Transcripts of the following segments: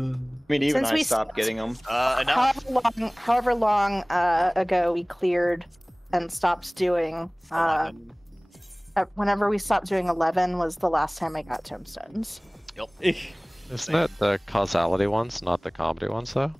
I mean, even Since I we stopped getting them. Uh, enough. However long, however long uh, ago we cleared and stopped doing. Uh, uh, whenever we stopped doing 11 was the last time I got tombstones. Yep. Isn't it the causality ones, not the comedy ones, though?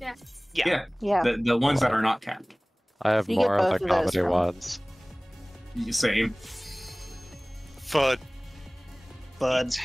Yeah. Yeah, Yeah. the the ones that are not capped. I have You get more of the of comedy from- ones. Same. Fud. But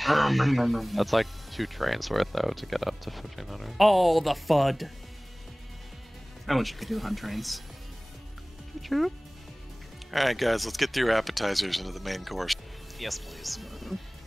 That's like two trains worth, though, to get up to 1500. Oh, the FUD. I wish you could do hunt trains. True. All right, guys, let's get through appetizers into the main course. Yes, please.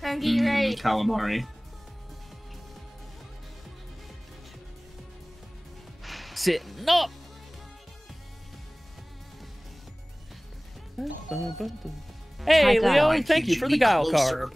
Hungry, Mm, right? Calamari. Sitting up. Hey, God. Leo, thank you for the KGB guile card.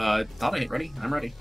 Uh, thought I hit ready. I'm ready.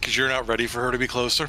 Because you're not ready for her to be closer.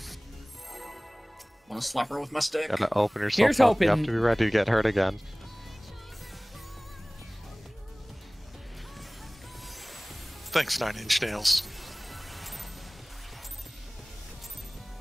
Want to slap her with my stick? Gotta open yourself Here's up. You have to be ready to get hurt again. Thanks, Nine Inch Nails.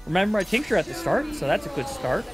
Remember, I tincture at the start, so that's a good start.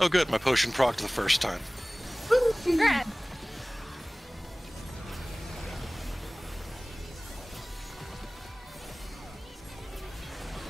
Oh, good. My potion procced the first time. Congrats.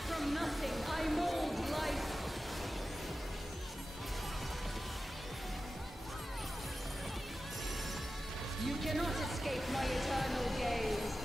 From nothing, I mold life. You cannot escape my eternal gaze.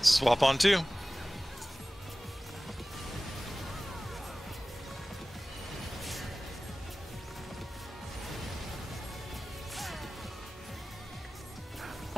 Swap on two.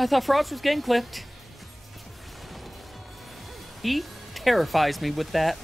I thought Frost was getting clipped. He terrifies me with that.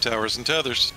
Towers and tethers.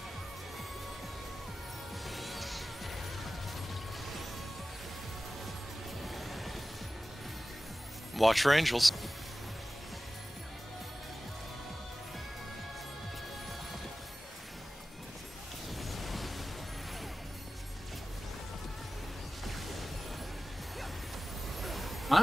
Watch for angels.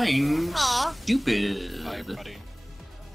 I'm Aw. stupid. Bye, buddy.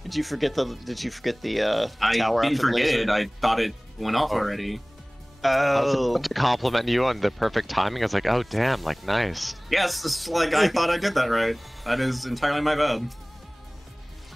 did you forget the? Did you forget the uh, I tower didn't after the forget laser? it. I thought it went off Oh. already. I was Oh, about to compliment you on the perfect timing. I was like, oh, damn, like, nice. Yes, it's like I thought I did that right. That is entirely my bad.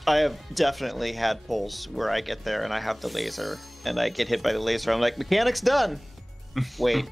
I have definitely had pulls where I get there and I have the laser and I get hit by the laser. I'm like, mechanic's done. Wait,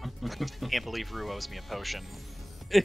Can't believe Rue owes me a potion.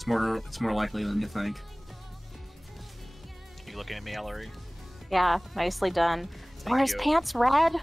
It's more it's more likely than you think. Are you looking at me, Ellery? Yeah, nicely done. Thank Are his you. pants red?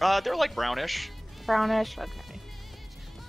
Uh, they're like brownish. Brownish? Okay.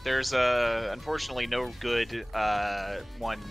There's uh, unfortunately no good uh, one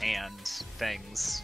hand things.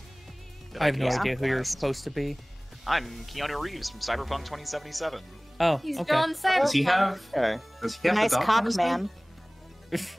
that I have no idea who you're supposed to be. I'm Keanu Reeves from Cyberpunk 2077. Oh, He's okay. John Cyberpunk. Does he have okay. does he have Nice the dots on his man.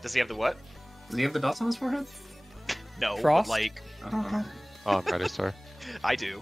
Does he have the what? Does he have the dots on his forehead? No, Frost? but like Uh, Oh, I'm ready, sir. I do.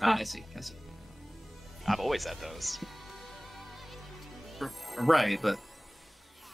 ah, I see. I see. I've always had those. Right, but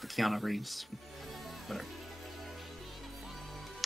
the Keanu Reeves. Whatever.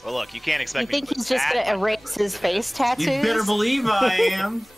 Well, look, you can't expect You me think to he's just gonna erase his face tattoos? You better believe I am. this.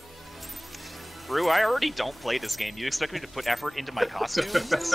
Rue, I already don't play this game. You expect me to put effort into my costumes?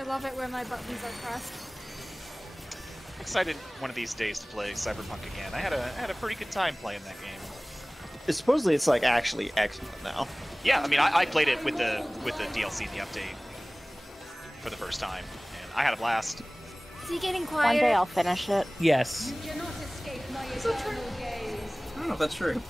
I love it when my buttons are pressed. excited one of these days to play Cyberpunk again. I had a I had a pretty good time playing that game. Supposedly it's like actually excellent now. Yeah, I mean, I, I played it with the with the DLC, the update, for the first time, and I had a blast. Is he getting One day I'll finish it. Yes. You cannot escape my eternal gaze. I don't know if that's true.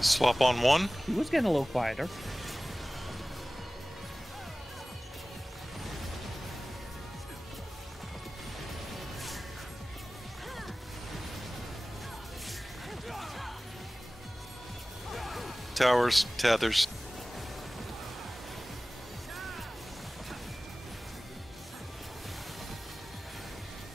Swap on one. He was getting a little quieter. Towers, tethers.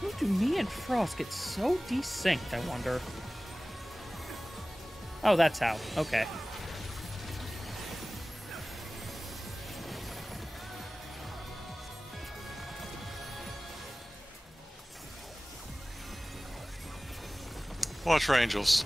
How do me and Frost get so desynced, I wonder? Oh, that's how. Okay. Watch for angels.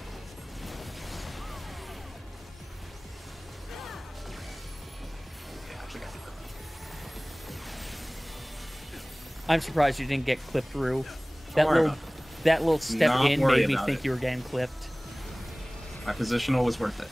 I'm surprised you didn't get clipped through. That little that little step Not in made me think it. you were getting clipped. My positional was worth it.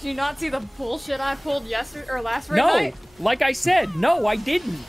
Did you not see the bullshit I pulled yesterday or last raid No, night? like I said, no, I didn't.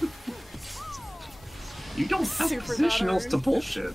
You don't have Super positionals to bullshit.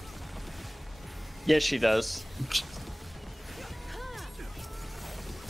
Yes, she does.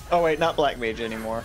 Oh wait, not Black Mage anymore.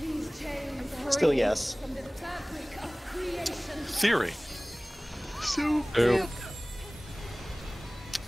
These chains are Still yes. Theory. Soup.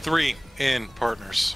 Three in partners.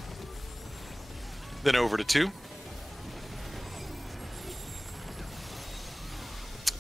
Then over to two.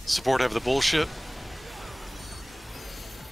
Support have the bullshit.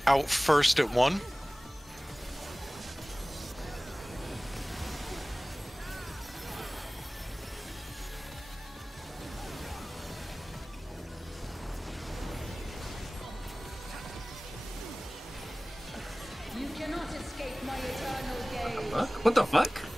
Out first at one.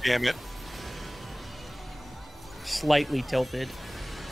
Damn it. Slightly tilted.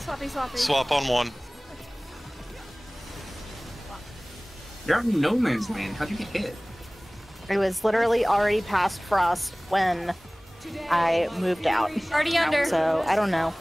Swappy, swappy. Swap on one. You're out in no man's land. How'd you get hit? I was literally already past Frost when I moved out. Already under. So I don't know.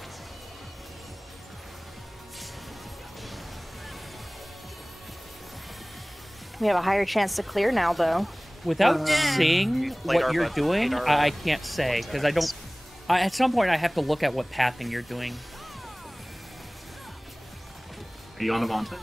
We have a higher chance to clear now, though. Without Uh, seeing what our you're bud- doing, I, I can't say because I don't. I, at some point, I have to look at what pathing you're doing. Are you on Avante?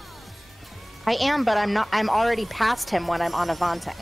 I am, but I'm not. I'm already past him when I'm on Avante.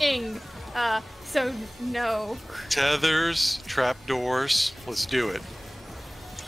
Ing. Uh, so no. Tethers, trapdoors. Let's do it.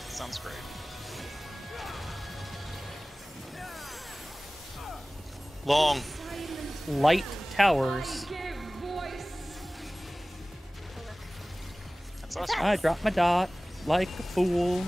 Sounds great. Long. Light towers. Give. That's us. I dropped my dot like a fool.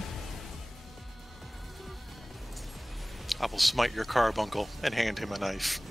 I will smite your carbuncle and hand him a knife.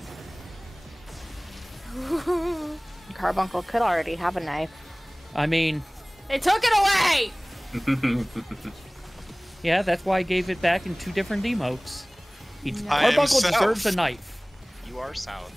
Carbuncle could already have a knife. I mean, They took it away. yeah, that's why I gave it back in two different emotes. He, I Carbuncle deserves a knife. You are south.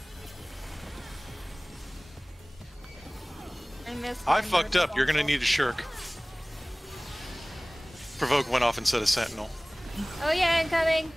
I missed. I fucked up. You're gonna need a shirk. Provoke went off and instead of sentinel. Oh yeah, incoming.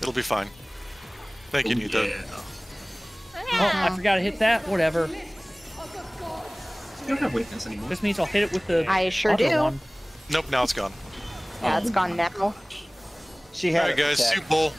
It'll be fine. Thank you, Ooh, Nita. yeah. Oh, I forgot to hit that. Whatever. You don't have weakness anymore. This means I'll hit it with the I sure do. one. Nope, now it's gone. Oh. Yeah, it's gone now. She had Alright, guys, protect. soup bowl.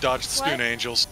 Dodge the spoon What? angels.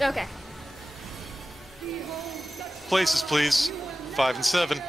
Okay. Places, please. Five and seven.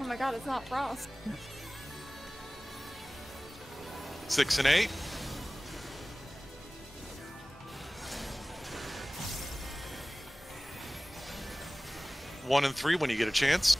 Oh my god, it's not frost. Six and eight. One and three when you get a chance.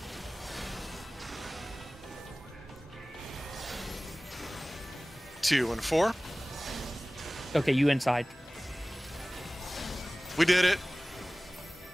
Two and four. Okay, you inside. We did it.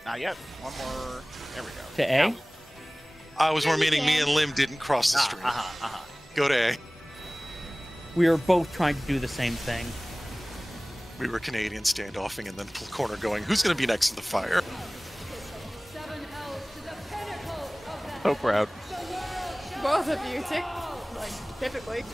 Not yet. One more. There we go. To A? Now. I was more meaning me and Lim didn't cross the Ah, stream. uh-huh, uh-huh. Go to A. We were both trying to do the same thing. We were Canadian standoffing and then pull corner going, who's going to be next to the fire? Seven hells to the pinnacle of the Poke route. Both of you, tick. Like typically.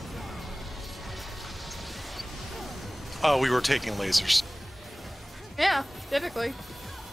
Oh, we were taking lasers. Yeah, typically.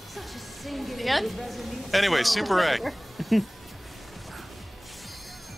Such a singular Anyway, Super A.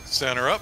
Center up.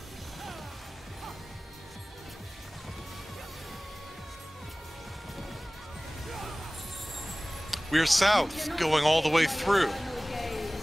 We're south, going all the way through.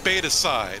Beta side.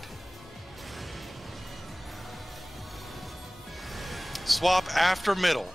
Swap after middle.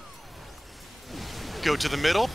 Go to the middle,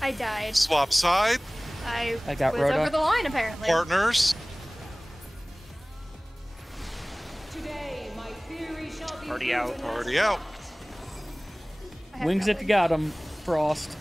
I died. swap side, I, I got was Rhoda. over the line apparently. partners. Already out. Already out. I have Wings if you got them, Frost.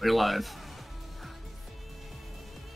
We're alive.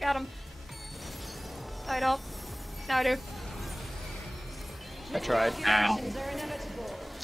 Got him. I don't. Now I do. I tried. Ow.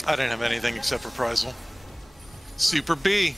I didn't have anything except reprisal. Super B.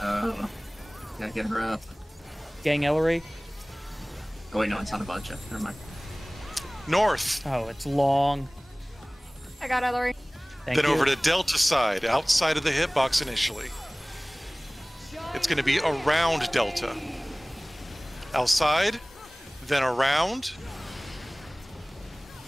Uh, gotta get her up. Gang Ellery. Oh wait, no, it's not a budget. Never mind. North. Oh, it's long. I got Ellery. Thank then you. over to Delta side, outside of the hitbox initially. It's going to be around Delta. Outside, then around,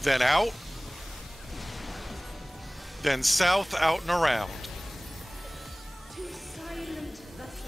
then out, then south, out, and around.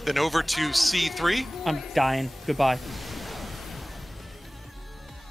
Then over to C3. I'm dying. Goodbye.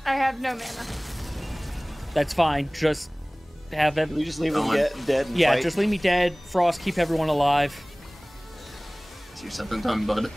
I have no mana. That's fine. Just have We every. just leave them get dead and Yeah, fight. just leave me dead. Frost, keep everyone alive. See yourself done, bud.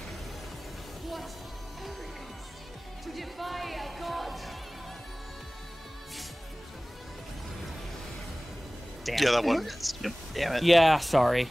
Damn. Yeah, that one. Yep. Damn it. Yeah, sorry.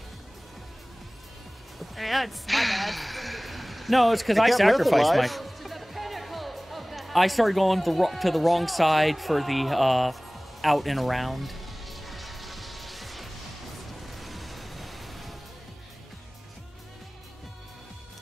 I mean, that's my bad. No, it's because I, I sacrificed my. I started going the, ro- to the wrong side for the uh, out and around.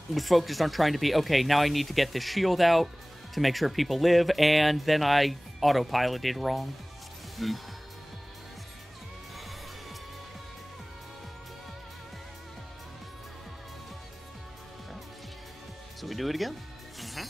Was focused on trying to be okay. Now I need to get this shield out to make sure people live, and then I autopiloted wrong. So we do it again? Mm-hmm.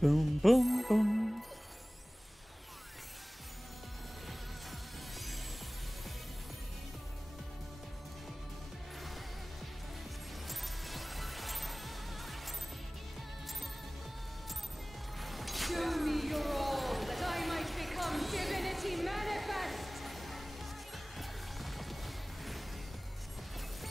Boom, boom, boom.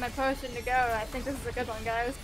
My potion to go. I think this is a good one, guys.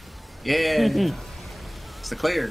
Yeah. it's the clear.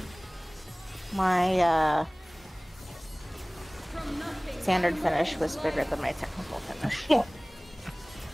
My uh, standard finish was bigger than my technical finish.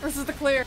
This is the clear.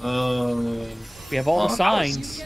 Uh, We have all the signs.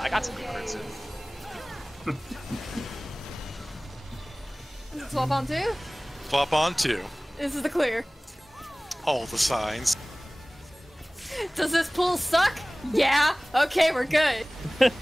I got some good crits. Swap on two. Flop on two. This is the clear. All the signs. Does this pool suck? Yeah. Okay, we're good.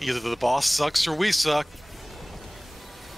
Either the boss sucks or we suck.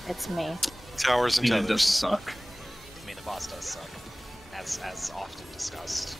It's me. Towers and you tethers. just suck. I mean, the boss does suck, as as often discussed.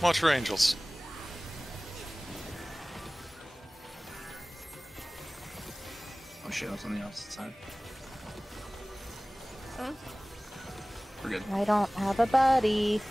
Watch for angels. Oh shit, I was on the opposite side. Huh? We're good. I don't have a buddy.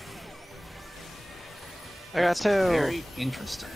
I got two. Very interesting.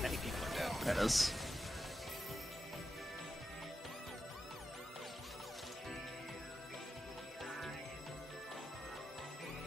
Many people are dead. That is.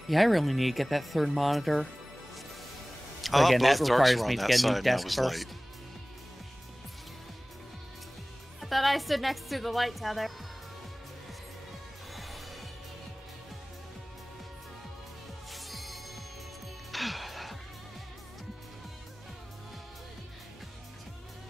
Yeah, I really need to get that third monitor. Ah, Again, that requires me to get a new side, desk first. light. Thought I stood next to the light tower.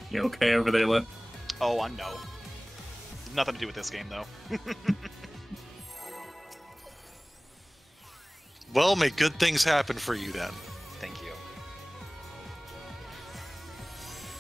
You okay over there, Lip? Oh, I know. Nothing to do with this game, though. Well, may good things happen for you then. Thank you.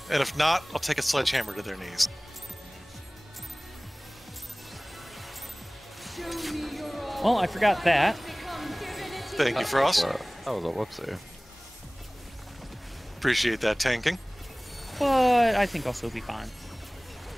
And if not, I'll take a sledgehammer to their knees. Well, I forgot that. Thank you, Frost. Uh, that was a whoopsie. Appreciate that tanking. But I think I'll still be fine.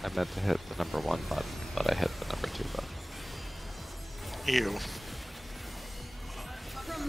I meant to hit the number one button, but I hit the number two button. Ew.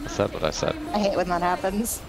I said what I said. I hate when that happens.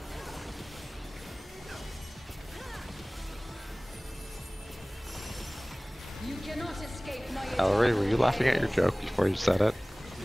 Ellery, were you laughing at your joke before you said it?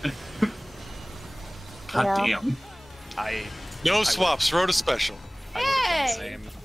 God Yeah. damn. I No swaps. Wrote a special. I would have done the Hey!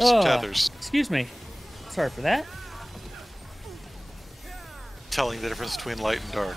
Same. Towers. Oh. Tethers. Excuse me. Sorry for that. Telling the difference between light and dark.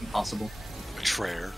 Impossible. Betrayer.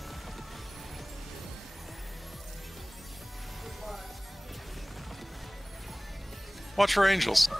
Watch for angels.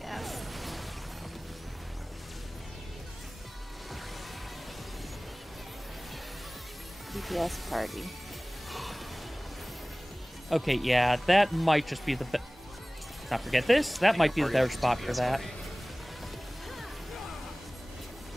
Yes. DPS party. Okay, yeah, that might just be the. Be- Let's not forget this. That might be the better spot for that.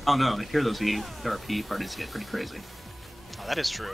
Oh no, I hear those E- ERP parties get pretty crazy. Oh, that is true.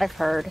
I've heard.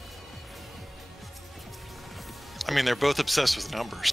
I mean, they're both obsessed with numbers.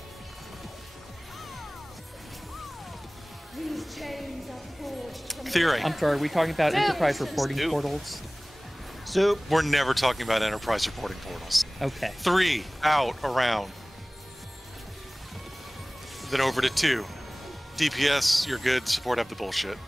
Theory. I'm sorry, are we talking about enterprise reporting Soup. portals? Soup. We're never talking about enterprise reporting portals. Okay. Three, out, around. Then over to two. DPS, you're good. Support have the bullshit.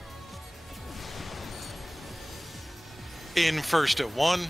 In first at one.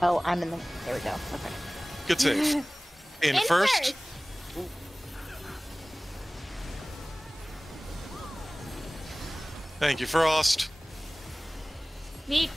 Oh, I'm in the. There we go. Okay. Good save. In, In first. first. Thank you, Frost. Neat.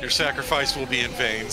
Your sacrifice will be in vain.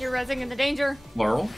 You're resing in the danger. Laurel?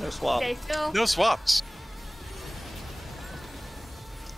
No swap. Stay still. No swaps.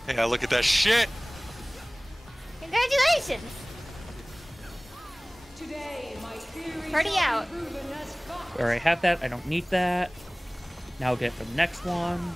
Hey, I look at that shit. Congratulations. Party out. All right, have that. I don't need that. Now get the next one.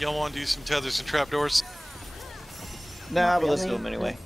Y'all want to do some tethers and trapdoors? Nah, but let's do really. them anyway.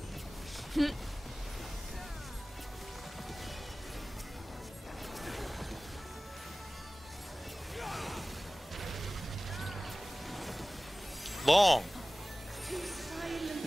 Long.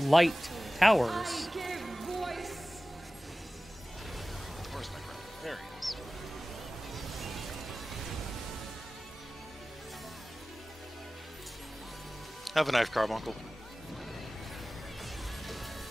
Light towers. Where's my friend? There he is. Have a knife, Carbuncle.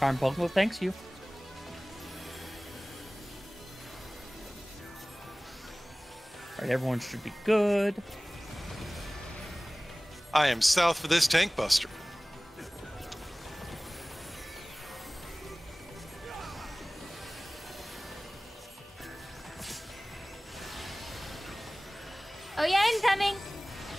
Carbuncle, thanks you. Alright, everyone should be good. I am south for this tank buster.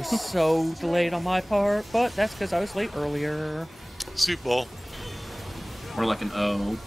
Was so delayed on my part, but that's because I was late earlier. Soup bowl. Or like an O.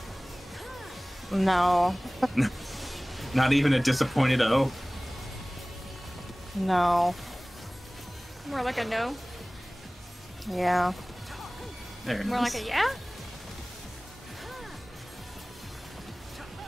no. Not even a disappointed O. No. More like a no. Yeah. There it More is. like a yeah.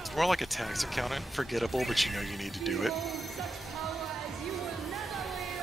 It's more like a tax accountant. Forgettable, but you know you need to do it.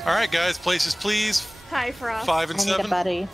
All right, guys. Places, please. Hi, Frost. Five and I need a seven. buddy.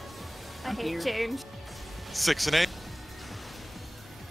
I hate change. Six and eight.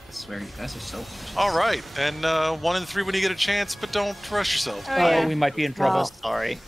I swear, you guys are so. All right, and uh, one in three when you get a chance, but don't rush yourself. Oh, Oh, we might be in trouble. Well- Sorry.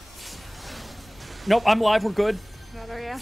Nope, I'm live. We're good. Another, yeah.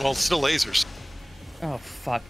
Well, still lasers. Oh fuck.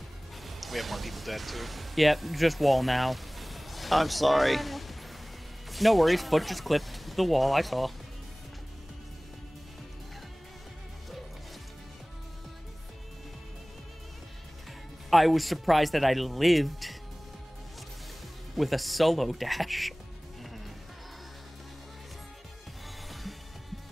We have more people dead too. Yeah, just wall now. I'm sorry. No worries. Foot just clipped the wall. I saw. I was surprised that I lived with a solo dash.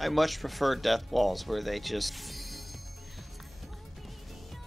I much prefer death walls where they just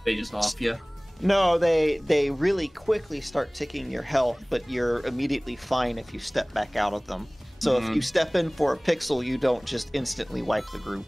They just off you. no, they they really quickly start ticking your health, but you're immediately fine if you step back out of them. So if Mhm. you step in for a pixel, you don't just instantly wipe the group.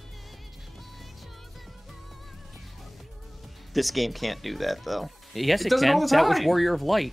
This game can't do that though. Yes, It it, does it can. all the That was. Warrior of Light.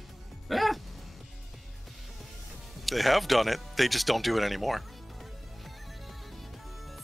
Yeah. They have done it. They just don't do it anymore.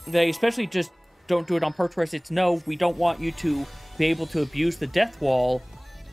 They especially just don't do it on purpose. It's no, we don't want you to be able to abuse the death wall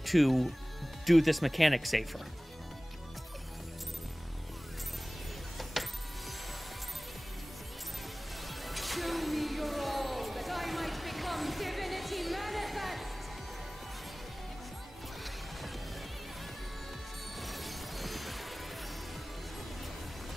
to do this mechanic safer.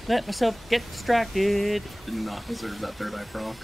Let myself get distracted. Did not deserve that third eye frog.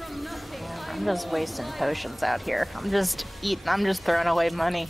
I I'm just wasting potions out here. I'm just eating. I'm just throwing away money.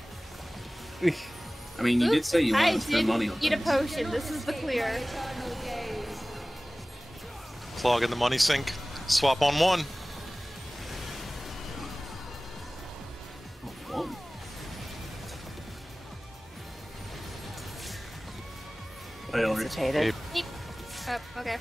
I mean, you did say you I wanted to spend did money on eat a potion. This is the clear. eternal. Clog in the money sink. Swap on one. Oh, whoa. Hey, Ellery, Hesitated. Oh, okay.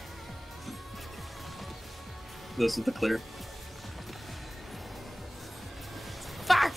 this is the clear. Fucked!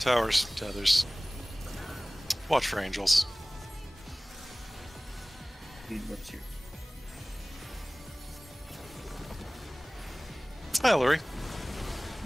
Towers, tethers. Watch for angels. What's here. Hi, Hillary.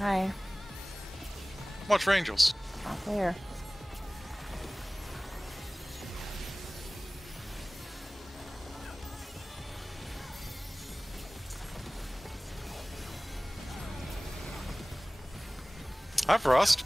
Hi. Watch for angels. Not there. Hi, Frost.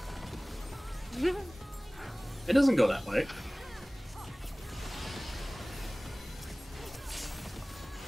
It doesn't go that way.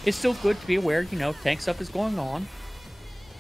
It's still good to be aware, you know, tank stuff is going on.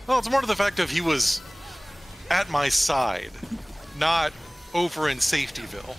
Well, it's more to the fact of he was at my side, not over in Safetyville.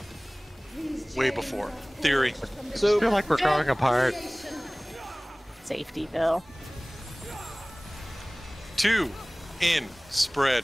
Way before. Theory. So, I So feel like we're growing apart. Safetyville. Two. In. Spread.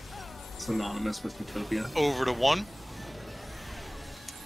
Synonymous with Utopia. Over to one.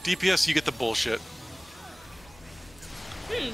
DPS, you get the bullshit. Hmm.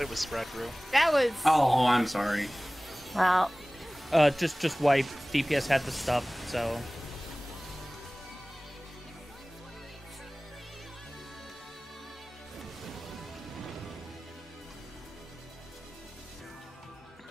It was spread, Rue. That was. Oh, I'm sorry. Well, Uh, just just why DPS had the stuff, so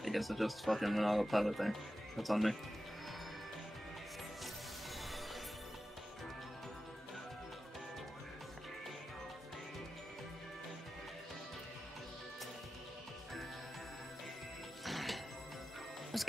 I guess I just fucking went on the pilot there. That's on me.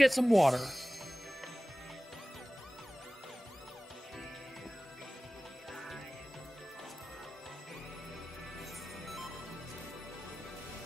Get some water.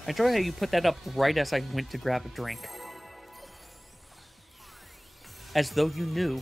I enjoy how you put that up right as I went to grab a drink. As though you knew.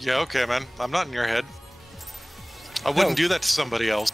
Yeah, okay, man. I'm not in your head. I wouldn't No. do that to somebody else.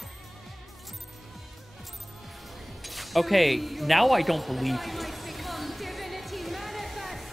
Okay, now I don't believe you. Might become divinity manifest.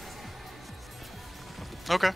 Okay.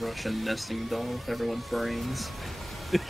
Russian nesting doll with everyone's brains.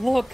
Look,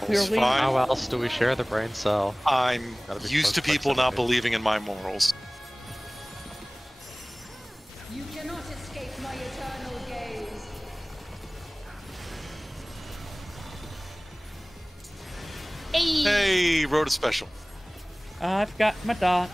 Clearly- How else do we share the brain cell? I'm used to people not believing in my morals. Special. I've got my dot.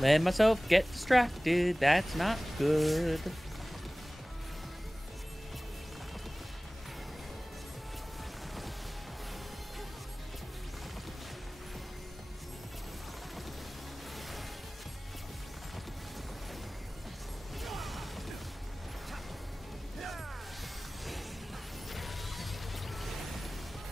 Let myself get distracted. That's not good.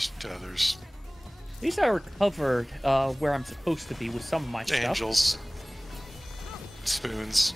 Towers, tethers, At least I recovered uh, where I'm supposed to be with some of my stuff. angels, spoons.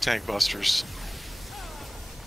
Tank busters.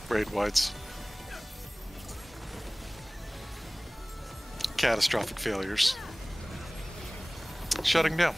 Braid whites. Catastrophic failures. Shutting down.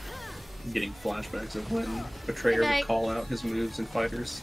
I'm getting flashbacks of when Betrayer would call out his moves and fighters.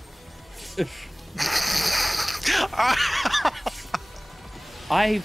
I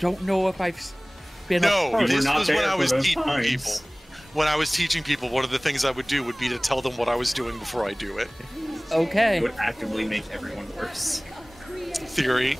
don't know if I've been No, a part. This not was when I was teaching times. people. When I was teaching people, one of the things I would do would be to tell them what I was doing before I do it. It Okay. would actively make everyone worse. Theory.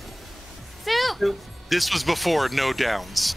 Soup! This was before no downs.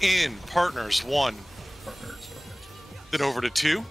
In partners one, Partners. then over to two.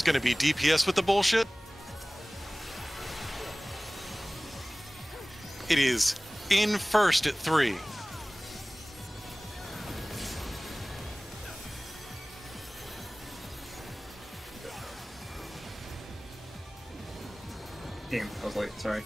It's going to be DPS with the bullshit. It is in first at three. Damn, I was late. Sorry.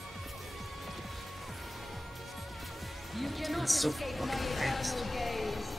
You cannot It's so fucking my fast. eternal gaze.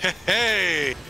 Hey, hey!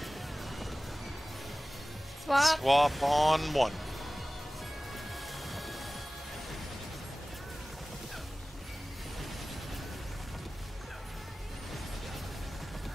Swap. Swap on one.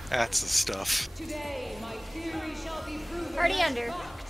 That's the stuff. Today, my theory shall be proven Already as under. fact.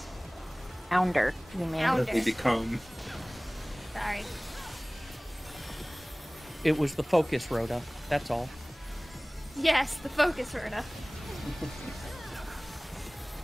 You mean? Pounder. They become Sorry. It was the focus, Rhoda. That's all. Yes, the focus Rhoda.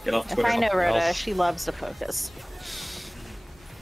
get off If I know Rhoda, else? she loves to focus.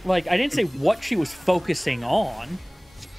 Like, I didn't say what she was focusing on.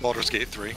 Baldur's Gate 3.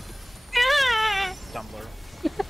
Ah! Tumblr.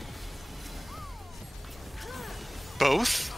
Both?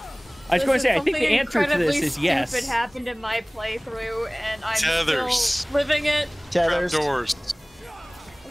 I was going to say, I think the answer to this is yes. Stupid happened in my playthrough, and I'm Tethers. still living it. Tethers. Trapdoors.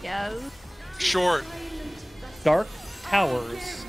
Yes. Short. Dark Towers.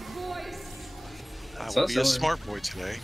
I will be a smart boy today.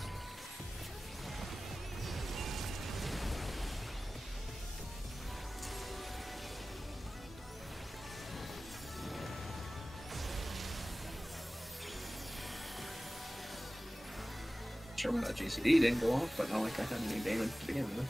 Sure, why that GCD didn't go off, but not like I had any damage to begin with.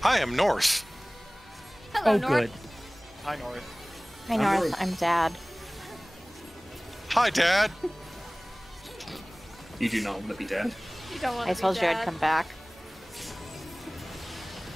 Hi, I am North. Hello, Oh, North. good. Hi, North. Hi, I'm North. Rhoda. I'm Dad. Hi, Dad. You do not want to be dead. You don't want I to told be you dad. I'd come back.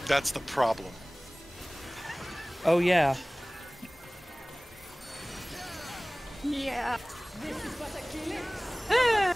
That's the problem. Oh, yeah. Yeah.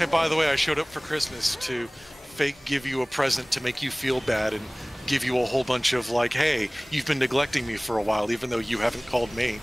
Hey, by the way, I showed up for Christmas to fake give you a present to make you feel bad and give you a whole bunch of like, hey, you've been neglecting me for a while, even though you haven't called me.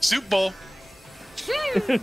Soup bowl.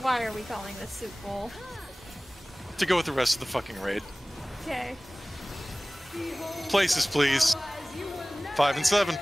Why are we calling this soup bowl? To go with the rest of the fucking raid. Okay. Places, please. Five and seven.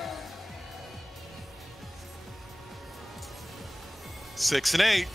Six and eight.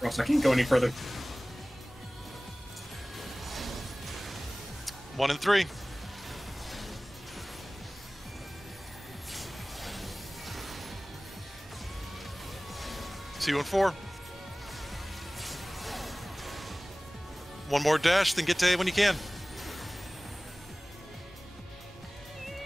Ross, I can't go any further. One and three. Two and four. One more dash, then get to A when you can.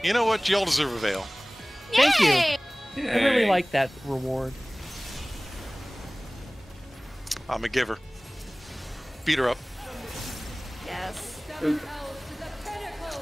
You know what? Y'all deserve a veil. Thank you. Yay! I really like that reward. I'm a giver. Beat her up. Yes.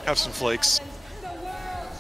Have some flakes. The world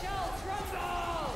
shall tremble.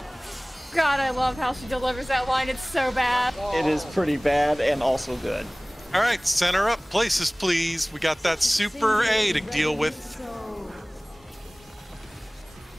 God, I love how she delivers that line. It's so bad. It is pretty bad and also good. All right, center up places, please. We got that Super A to deal with.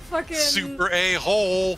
Fucking Super A hole.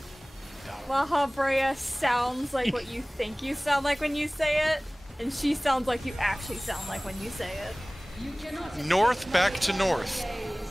Lahabrea sounds like what you think you sound like when you say it, and she sounds like you actually sound like when you say it. North back to north.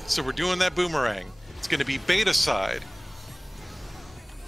So we're doing that boomerang. It's going to be beta side.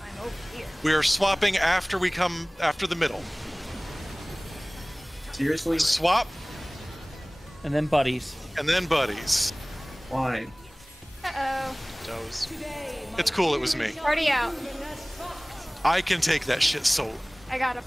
I'm over here. We are swapping after we come after the middle. Seriously? Swap And then buddies. and then buddies. Why? Uh-oh. Doze. It's cool. It was me. Party out. I can take that shit solo. I got him.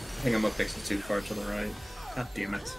I think I'm gonna fix pixel too far to the right. God damn it.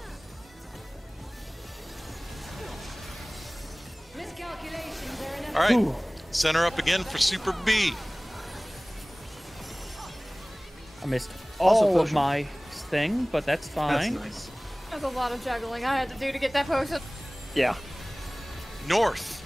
Miscalculations are All right, center up again for Super B. I missed also Oh, of my thing, but that's fine. That's fine. nice. That's a lot of juggling I had to do to get that potion. Yeah. North.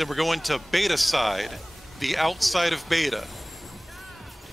Then we're going to beta side, the outside of beta.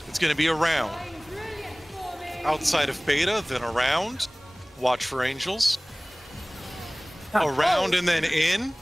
It's going to be around. Outside of beta, then around. Watch for angels. Around and then in.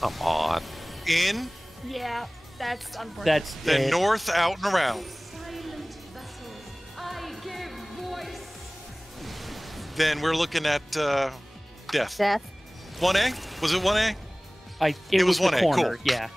Come on. In. Yeah, that's unfortunate. That's Then it. north, out and around. silent vessels. I give voice. Then we're looking at uh, death. Death. 1A? Was it 1A? I, it, It was, was the 1A, cool. corner. Yeah.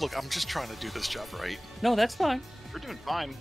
Look, I'm just trying to do this job right. No, that's fine. We're doing fine.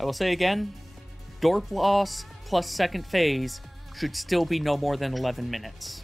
I will say again, door boss plus second phase should still be no more than 11 minutes.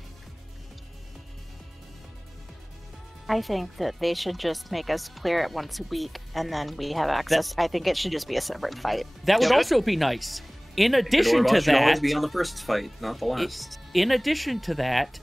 I think that they should just make us clear it once a week, and then we have access. I think it should just be a separate fight. That would Yeah. also be nice. In addition Fedorov to should always be on the first fight, not the last. in addition to that,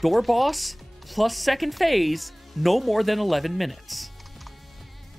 door boss plus second phase, no more than 11 minutes.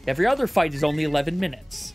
Every other fight is only 11 minutes.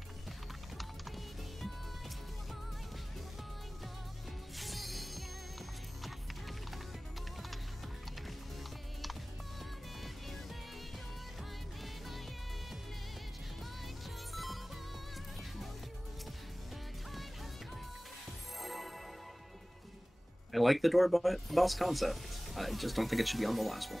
I like the door boss concept. I just don't think it should be on the last one.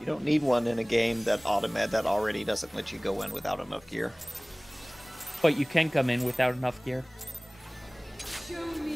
You don't need one in a game that automat that already doesn't let you go in without enough gear. But you can come in without enough gear.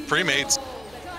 Pre-mates.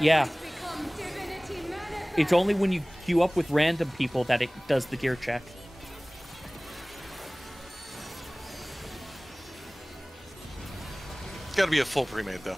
Yeah, Become divinity manifest. it's only when you queue up with random people that it does the gear check. It's got to be a full pre-made though.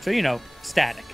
So, you know, static.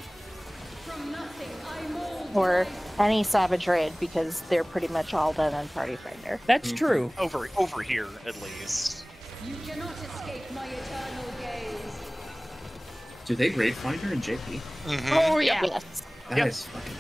From nothing I mold. Or any Savage Raid, because they're pretty much all done on Party Finder. That's true. Over over here at least. You cannot escape my eternal gaze. Do they grade finder in JP? Oh yeah. Yes. That Yep. is fucking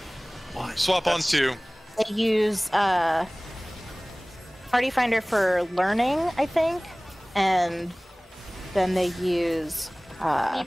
why? Swap on That's- two. They use uh, Party Finder for learning, I think, and then they use uh,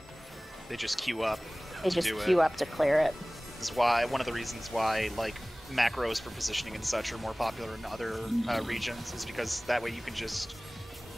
They just queue up. they to just do queue it. up to clear it. This is why one of the reasons why like macros for positioning and such are more popular in other uh, regions is because that way you can just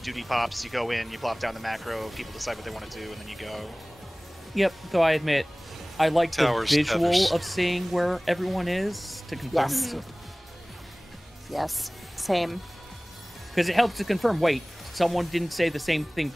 duty pops. You go in, you plop down the macro. People decide what they want to do, and then you go. Yep, though I admit, I like Towers, the visual towers. of seeing where everyone is to confirm. Yes. Yes. Same. Because it helps to confirm, wait, someone didn't say the same thing.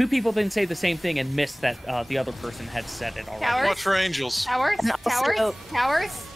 Two people didn't say the same thing and missed that uh, the other person had said it already. Towers? Watch for angels. Towers? And also- Towers?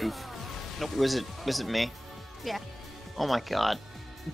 Towers? Was it was it me? Yeah. Oh my god.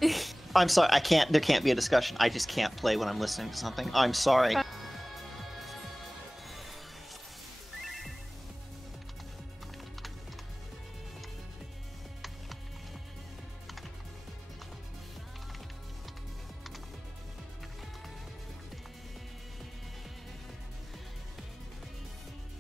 I'm sorry. I can't. There can't be a discussion. I just can't play when I'm listening to something. I'm sorry.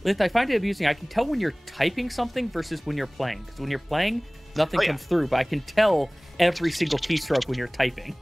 I find it amusing. I can tell when you're typing something versus when you're playing. Because when you're playing, nothing Oh, yeah. comes through, but I can tell every single keystroke when you're typing.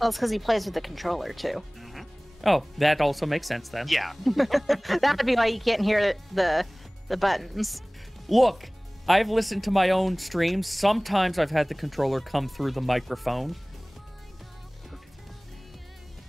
Well, it's because he plays with the controller too. Oh, that also makes sense then. Yeah. that would be why you can't hear the the buttons. Look, I've listened to my own streams. Sometimes I've had the controller come through the microphone.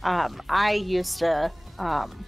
Um, I used to. Um,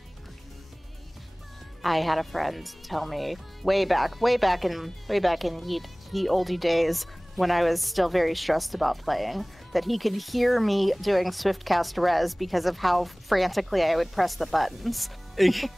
I had a friend tell me way back, way back in, way back in the, the oldie days when I was still very stressed about playing, that he could hear me doing Swiftcast Res because of how frantically I would press the buttons. Eh.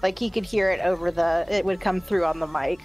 Like he could hear it over the, it would come through on the mic.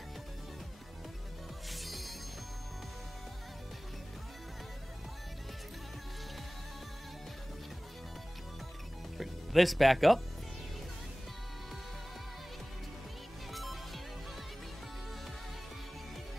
Bring this back up.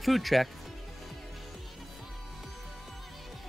Food check.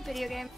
Video game.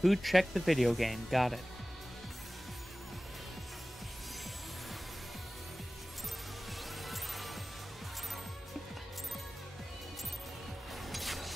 Food check the video game. Got it.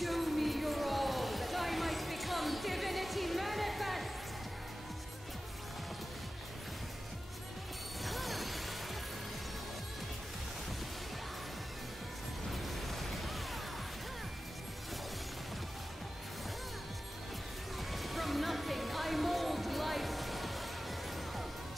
Show me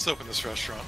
Let's open this restaurant.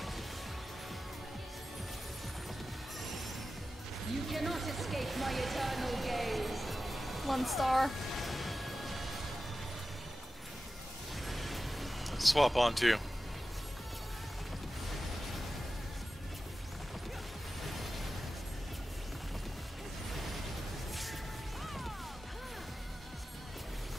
You cannot escape my eternal gaze. One star. Swap on too.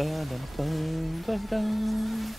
Ba-dum-bum-ba-dum.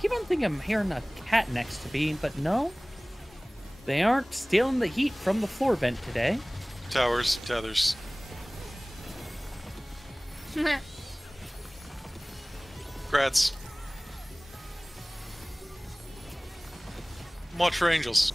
Keep on thinking I'm hearing a cat next to me, but no. They aren't stealing the heat from the floor vent today. Towers, tethers. Grats. Watch for angels.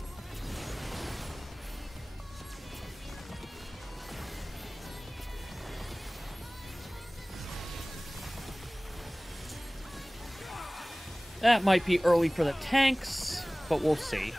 That might be early for the tanks, but we'll see.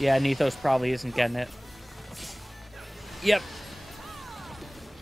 Yeah, Nethos probably isn't getting it. Yep.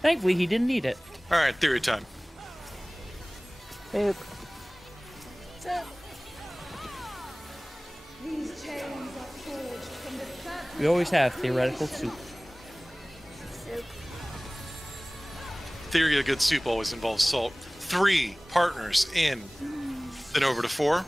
Thankfully, he didn't need it. All right, theory time. Boop. These chains are forged from the fabric We always have theoretical soup. Soup. Theory of good soup always involves salt. Three partners in, then over to four.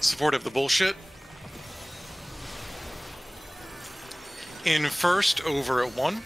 Support of the bullshit. In first, over at one.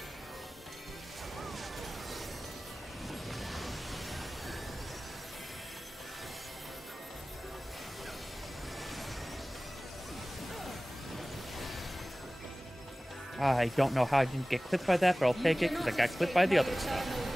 I don't know how I didn't get clipped by that, but I'll take it because I got clipped by the other stuff.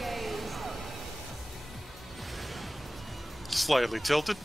Slightly tilted.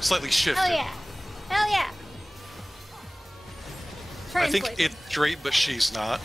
Slightly shifted. Hell yeah. Hell yeah. I think Translate. it's straight, but she's not.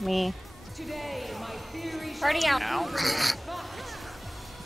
Me. today, my theory Already shall out.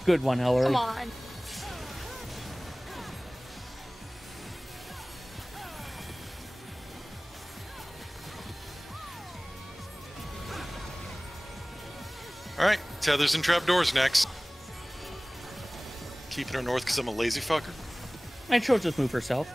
Good one, Ellery. Come on. Tethers and trapdoors next. Keeping her north because I'm a lazy fucker. And she'll just move herself.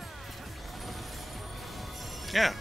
Yeah.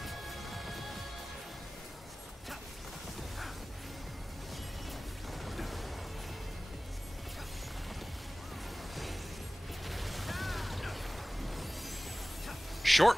Short.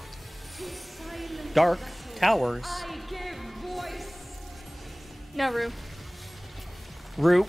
Dark towers. I give voice. No, Rue. Root.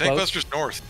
Stay Hey, too tank close. buster's north.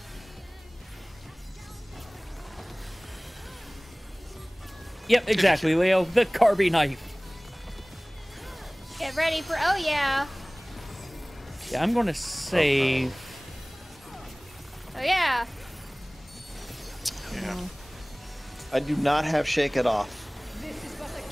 Yep, exactly, Leo. The Carby knife. Get ready for oh yeah. Yeah, I'm gonna save. Oh yeah. Yeah. I do not have Shake It Off,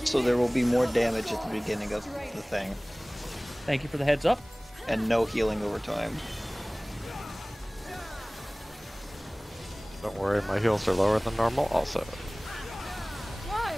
so there will be more damage at the beginning of the thing, Thank you for the heads up. and no healing over time. Don't worry, my heals are lower than normal also. Why?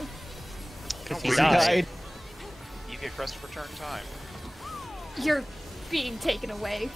Because oh, he died. Died. You get crest of return time. You're being taken away.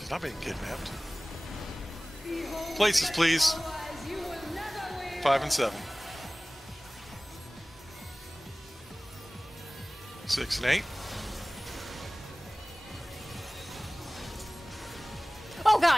He's not being kidnapped. Places, please. Five and seven. Six and eight.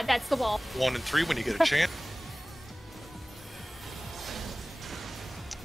God, that's the wall. One and three when you get a chance.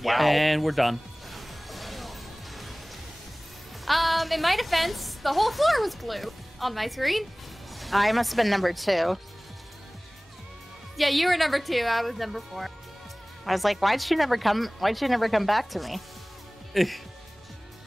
Wow. And we're done. Um, in my defense, the whole floor was blue on my screen. I must have been number two. Yeah, you were number two. I was number four. I was like, why'd she never come? Why'd she never come back to me?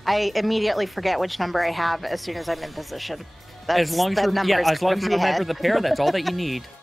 I immediately forget which number I have as soon as I'm in position. That's, as long as that you yeah, as long as you remember head. the pair, that's all that you need.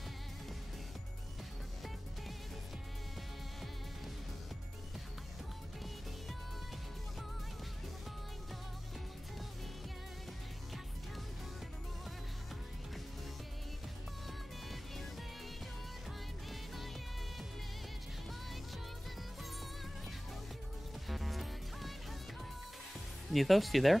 Nethos, you there?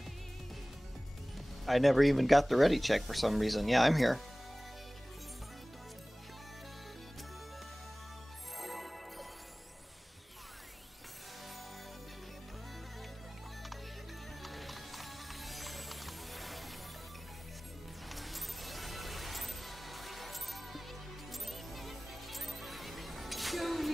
I never even got the ready check for some reason. Yeah, I'm here.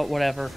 What? Whatever.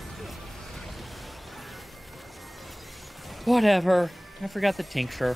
Whatever. I forgot the tincture.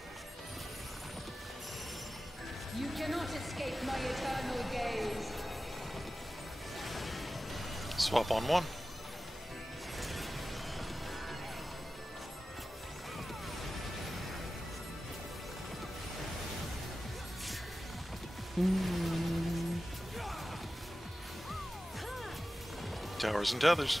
And tethers.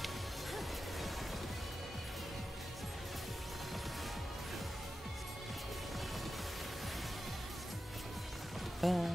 Um,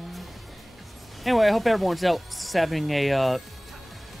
anyway, I hope everyone's else having a uh,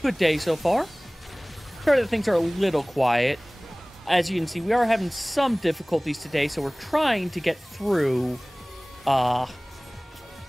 good day so far. Sorry that things are a little quiet. As you can see, we are having some difficulties today, so we're trying to get through. Uh,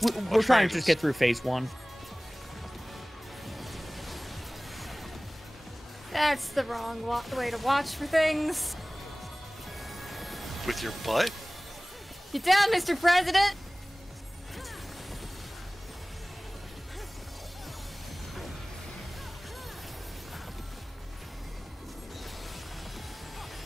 we- we're trying to just get through phase one. That's the wrong wa- way to watch for things. With your butt? Get down, Mr. President.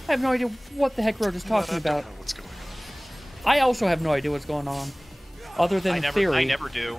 I have no idea what the heck Road is talking I about. don't know what's going on. I also have no idea what's going on, other than I never, theory. I never do.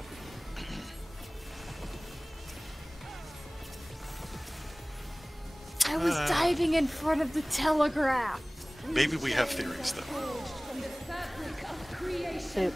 Was Uh. diving in front of the telegraph. Maybe we have theories though. From the fabric. Soup.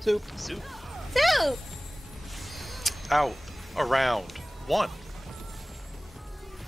Soup. Soup. Soup! Out, around, one.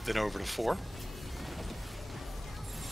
Then over to four.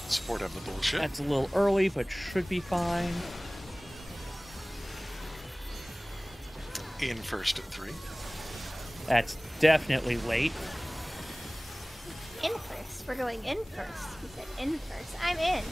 Support have the bullshit. That's a little early, but should be fine. In first at three. That's definitely late. In first. We're going in first. He said in first. I'm in.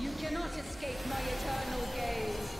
You cannot escape my eternal gaze.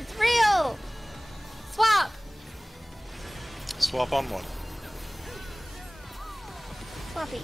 It's real! Swap! Swap on one. Swappy.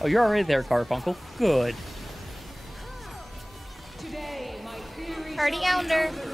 Oh, you're already there, Garfunkel. Good. Today, my theories Party are ounder.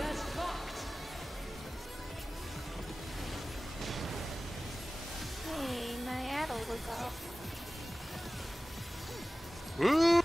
Hey, my addle was off. Woo!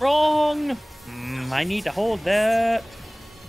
Wrong! Mm, I need to hold that.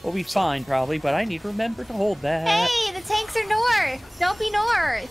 We'll be fine, probably, but I need to remember to hold that. Hey, the tanks are north! Don't be north!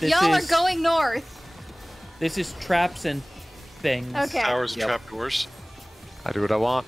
Y'all are going north. This is traps and things. Okay. Towers and Yep. trapdoors. I do what I want.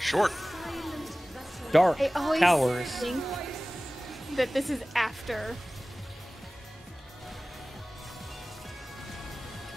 Short. Dark I always towers. think that this is after.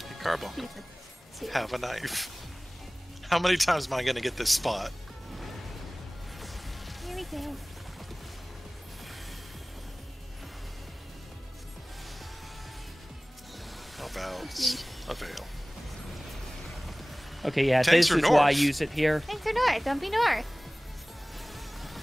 Hey, Carbuncle. Have a knife. How many times am I gonna get this spot? Here we go. About a veil. Okay, yeah, Tanks this are is why I use it here. Tanks are north. Don't be north.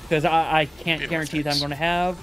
Because I, I can't Be north guarantee that I'm going to have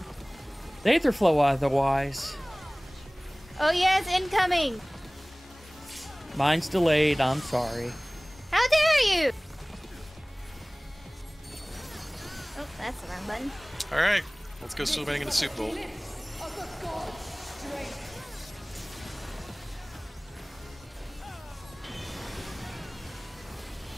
the Aether Flow otherwise. Oh yes, incoming! Mine's delayed, I'm sorry. How dare you! Oh, that's the wrong button. Alright, let's go swimming in a soup bowl.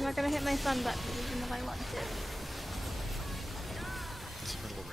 I'm not gonna hit my sun button even if I want to. It's middle of.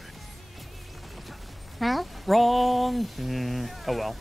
Huh? Wrong. Hmm. Oh well.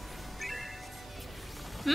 Hmm?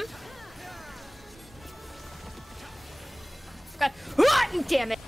God. What? Damn it!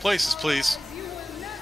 Places, please.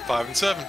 Five and seven.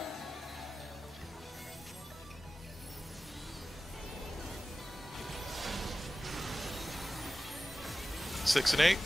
Six and eight.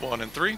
One and three.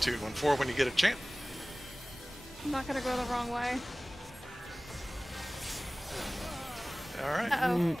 Two and four when you get a chance. I'm not gonna go the wrong way. All right. Uh oh.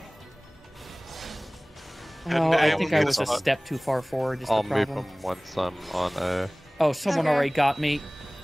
And Oh, I I think I was a some- step too far forward. Is I'll the move problem? them once I'm on a. Oh, someone Okay. already got me.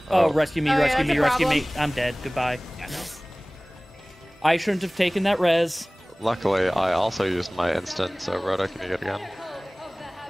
Oh, Oh. rescue me, Oh, rescue that's me, rescue problem. me. I'm dead. Goodbye. I shouldn't have taken that res. Luckily, I also used my instant, so Rhoda, can you get again?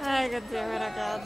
I could do it again.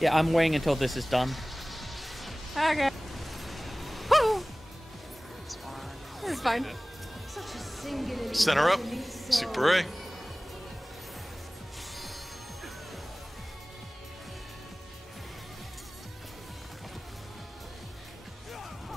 Yeah, I'm waiting until this is done. Okay. Woo! This is fine. Such a singularly Center up. unique. Super A.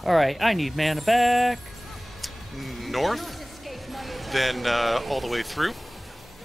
All right, I need mana back. North, Escape my eternal then uh, all the way through.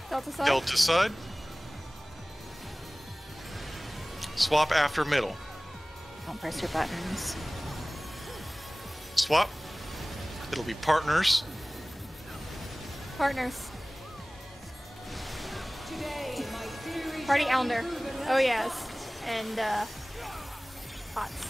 Delta side. Delta side. Swap after middle. Don't press your buttons. Swap. It'll be partners. Partners. Today, my theories Party are Elder. Oh yes. And uh pots.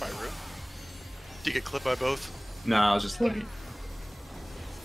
By room. Do you get clipped by both? No, I was just like,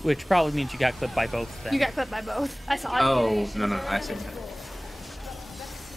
Which probably means you got clipped by both then. You got clipped by both. I saw it. oh no no, I see. That.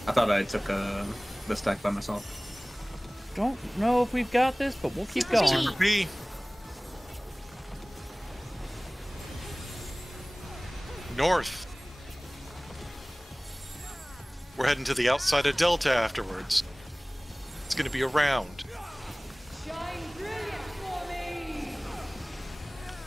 I thought I took uh, the stack by myself. Don't know if we've got this, but we'll keep going. Super B. North. We're heading to the outside of Delta afterwards. It's going to be around. Shine brilliant for me!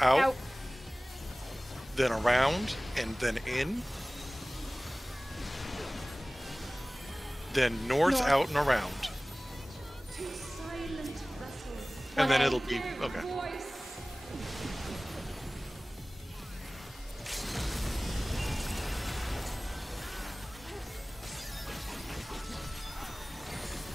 Out, Out. then around, and then in. Then north, North. out, and around. To silent vessels. And then it'll be. Give Okay.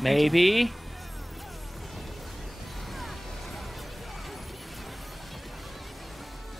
Maybe.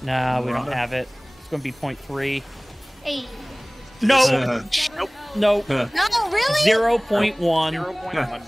Nah, we don't have it. It's gonna be point three. Hey. No, Uh, Nope. no, No, really? zero point one. 0.1.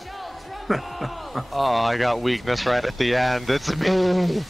Oh, I got weakness right at the end. It's me.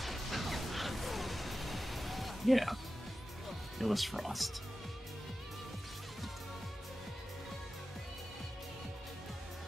yeah. It was Frost.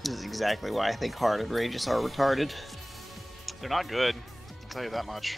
This is exactly why I think hard enrages are retarded. They're not good. I'll tell you that much.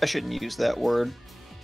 I shouldn't use that word,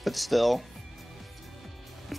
but still. I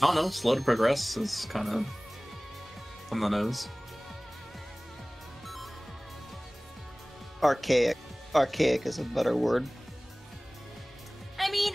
don't know. Slow to progress is kind of on the nose. Archaic. Archaic is a better word. I mean,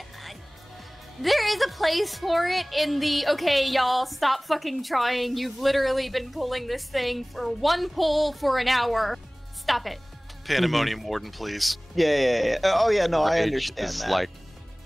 there is a place for it in the okay, y'all, stop fucking trying. You've literally been pulling this thing for one pull for an hour. Stop it. Pandemonium Warden, please. Yeah, yeah, yeah. Oh, yeah. No, I Rage understand is that. like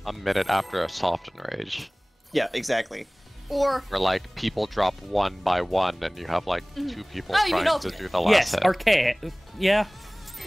a minute after a soft enrage, yeah, exactly. Or where like people drop one by one, and you have like Mhm. two people Oh, trying to do the last Yes, hit. archaic. Yeah,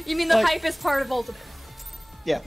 you mean the Like- hype is part of ultimate? Yeah.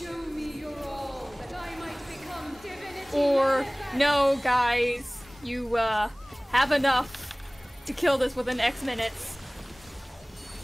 Show me your all, that I might become divinity. Or no, guys, you uh have enough to kill this within X minutes.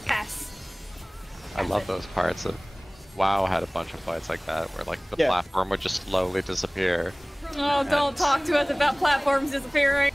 Pass. I love those parts of WoW had a bunch of fights like that, where like the Yeah. platform would just slowly disappear. Oh, don't talk to us about platforms disappearing.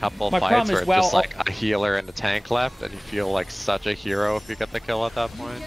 Couple My fights where it's WoW just al- like a healer and a tank left, and you feel like such a hero if you get the kill at that point.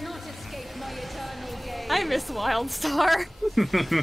I miss Wildstar.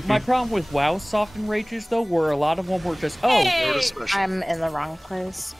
my problem with WoW soft enrages though, were a lot of them were just oh, Hey! I'm in the wrong place.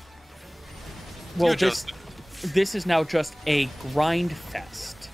well You this adjusted. this is now just a grind fest.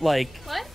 Like What?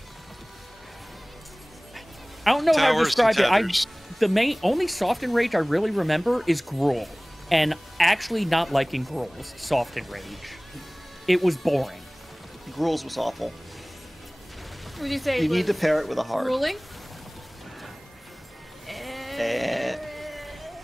I don't know how to Towers describe and it. I the main only soft enrage I really remember is Gruul, and actually not liking Gruul's and rage. It was boring. Gruul's was awful. Would you say You need to pair it with a heart. ruling? Eh.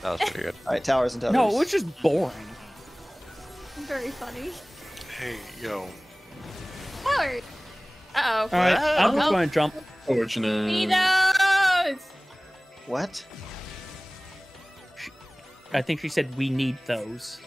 That was pretty good. All right, towers and towers. No, it was just boring. Very funny. Hey, yo. Howard. Uh oh. All right, I'm just going to jump. Fortunate. Neatos! What? I think she said we need those.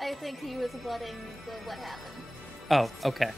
I think he was letting the what happened. Oh, okay.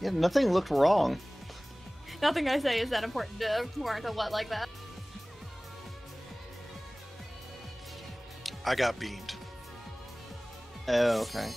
Yeah, nothing looked wrong. Nothing I say is that important to warrant a what like that. I got beamed. Oh, okay.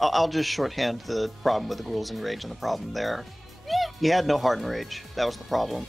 I'll, I'll just shorthand the problem with the Gruul's Enrage and the problem there. He had no hard enrage. That was the problem.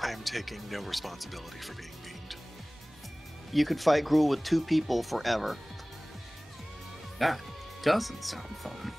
I am taking no responsibility for being beamed. You could fight Gruul with two people forever That doesn't sound fun.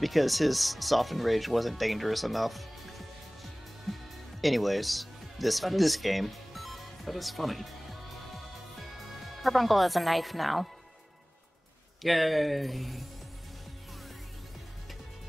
because his soft enrage wasn't dangerous enough. Anyways, this That is- this game. That is funny. Carbuncle has a knife now. Yay!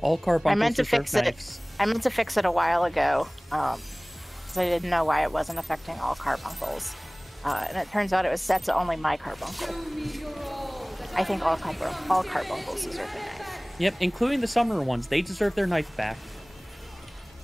All carbuncles I meant to fix it. knives. I meant to fix it a while ago, um, because I didn't know why it wasn't affecting all carbuncles. Uh, and it turns out it was set to only my carbuncle. I think all carbun- all carbuncles deserve a knife. Yep, including the summoner ones. They deserve their knife back.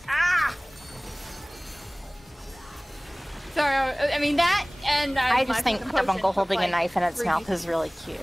Ah! Sorry, I I mean that and uh, I just think Carbuncle took, holding a knife in its mouth is really cute.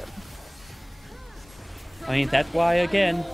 I mean, that's why again,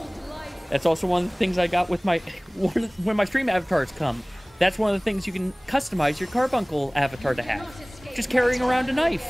That's also one of the things I got with my when my stream avatars come. That's one of the things you can customize your Carbuncle avatar to have. Just carrying around a knife.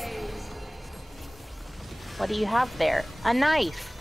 What do you have there? A knife.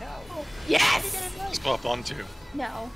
No. Yes! Swap onto. No.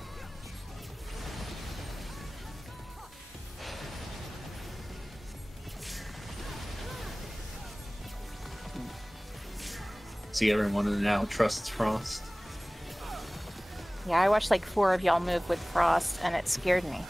See, everyone now trusts Frost. Yeah, I watched like four of y'all move with Frost, and it scared me.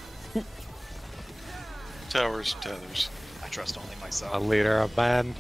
Towers, tethers. I trust only myself. A leader of band.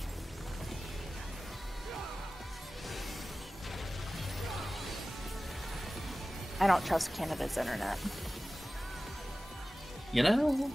I don't trust Canada's internet. You know?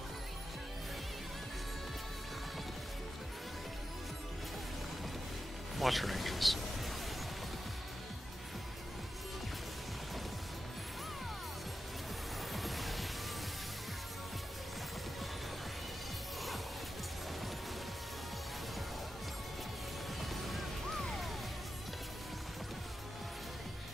Watch your angels.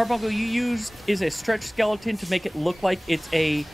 Carbuncle you used is a stretch skeleton to make it look like it's a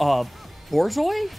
uh Borzoi?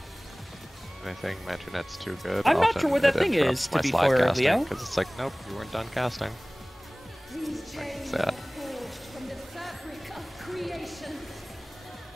I think Mansionet's too good. I'm not sure what that thing is, to be slide fair, casting, Leo. Because it's like, nope, you weren't done casting. These chains Sad. are forged from the fabric of creation.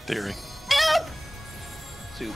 Theory. Soup.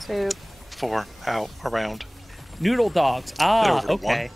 Soup. Four. Out. Around. Noodle dogs. Ah, over to okay.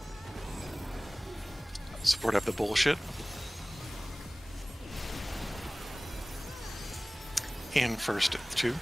Support up the bullshit. In first two.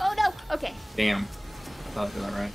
Oh no. Okay. Damn. I thought I did that right.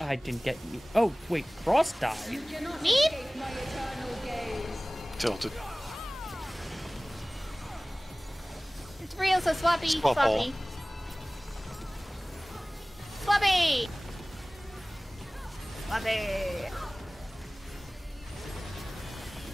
I didn't get you. Oh, wait, Frost died. Me? escape my eternal gaze. Tilted. It's real, so swappy, Swap swappy. Swappy! Swappy!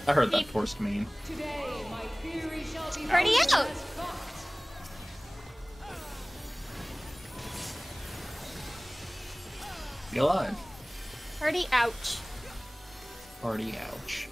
I heard that forced mean. Today, my theory shall be Party out. as fact. Be alive. Party ouch. Party ouch.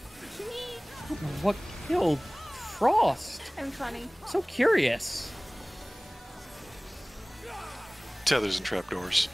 What killed Frost? I'm funny. So curious. Tethers and trapdoors.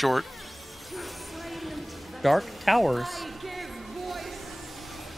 Short. Dark Towers.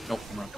Nope, I'm wrong.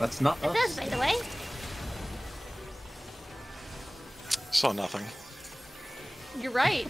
That's not It us. does, by the way. Saw nothing. You're right.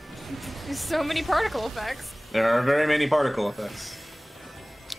There's so many particle effects. There are very many particle effects.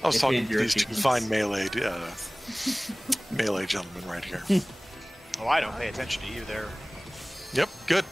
I was It talking to these two fine melee, uh, melee gentlemen right here. Oh, I don't pay attention to you there. yep, good.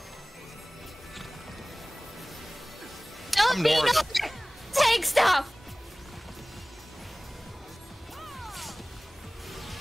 Don't I'm north. north. Take stuff.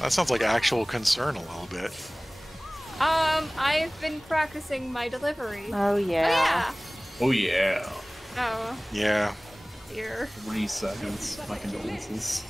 That sounds like actual concern a little bit. Um, I've been practicing my delivery. Oh yeah. Oh yeah. yeah. Oh yeah. Oh Yeah. dear. Three seconds. My condolences.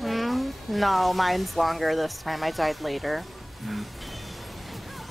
Hmm? No, mine's longer this time. I died later.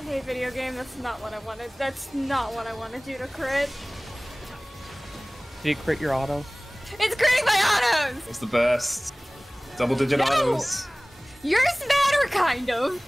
Hey, video game. That's not what I wanted. That's not what I wanted to do to crit. Did it crit your auto? It's critting my autos. It's the best. Double digit No! autos. Yours matter, kind of.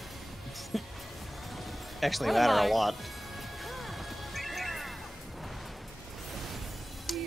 Actually, Oh matter my. a lot.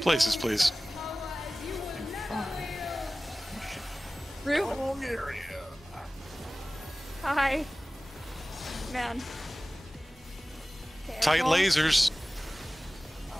Places, please. Rue. Hi. Man. Okay, Tight lasers.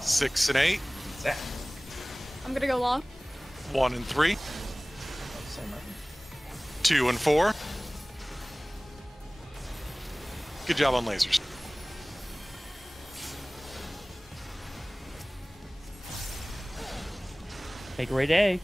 Six and eight. I'm gonna go long. One and three. Two and four. Good job on lasers. Take a great day.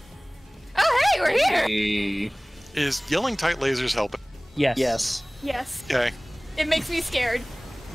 Oh, hey, we're here. Hey. Is yelling tight lasers helping? Yes. Yes. Yes. Okay. It makes me scared.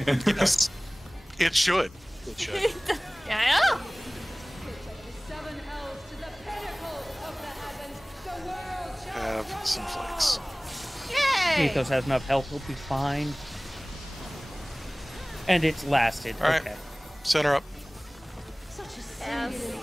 Yes. It should. It should. yeah, Have some flakes. Yay! Ethos has enough health. He'll be fine. And it's lasted. All right. Okay. Center up. Yes.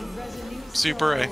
Super A.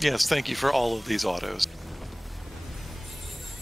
Yes, thank you for all of these autos.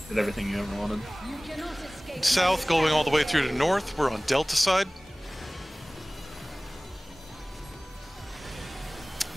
Did everything you ever wanted. You. South going all the way through to north. We're on Delta side.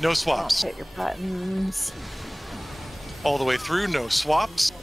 No Don't swaps. hit your buttons. All the way through, no swaps.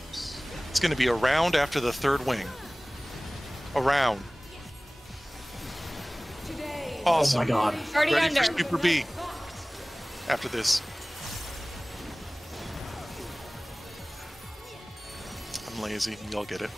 It's going to be around after the third wing. Around. Today, Awesome. Oh my god. Already Ready under. for Super B after this. I'm lazy. Y'all get it.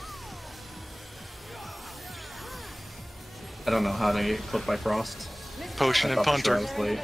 I don't know how to get clipped by Frost. Potion I and thought sure I punter.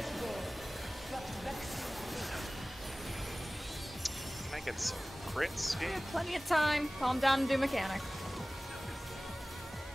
Some crits, game? Plenty of time. Calm down and do mechanic.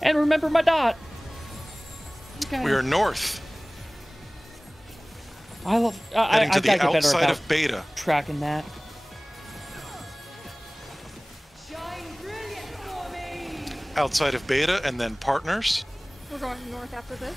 And remember my dot. Okay. We are north, I love. I, I, heading to I've the got to outside of Beta. tracking that. shine brilliant for me. Outside of Beta, and then partners. We're going north after this.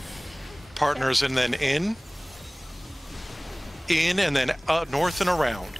Partners, and then in. In, and then uh, north and around.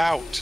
Out.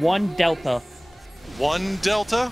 One delta. One Delta.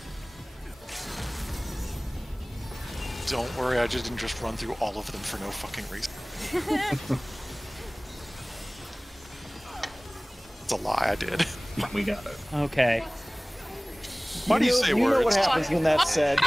Don't worry, I just didn't just run through all of them for no fucking reason. It's a lie, I did. We got it. Okay. Why do you know- say you know what happens when that's said.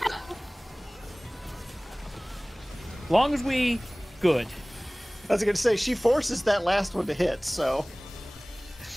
Long as we good. I was gonna say she forces that last one to hit, so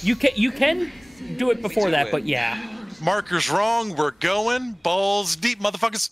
You can you can do it before do that, it. but yeah. Markers wrong, we're going. Balls deep, motherfuckers.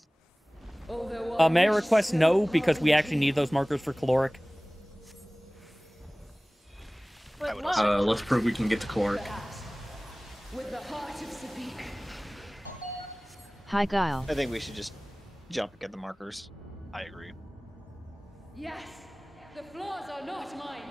Uh, may I request no because we actually need those markers for caloric. Wait, would what? Uh, let's prove we can get to Caloric. with the heart of Sabik. Hi, Guile. I think we should just jump and get the markers. I agree. Yes, the flaws are not mine.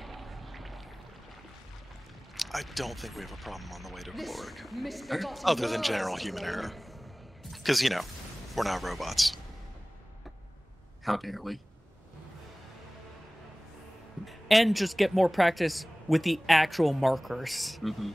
I don't think we have a problem on the way to This caloric. Other than general human error. Because, you know, we're not robots. How dare we? And just get more practice with the actual markers. Mm-hmm.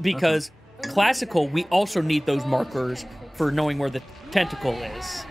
Because classical, we also need those markers for knowing where the tentacle is.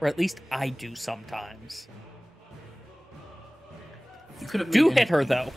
Or at least I do sometimes. You could have Do hit her though.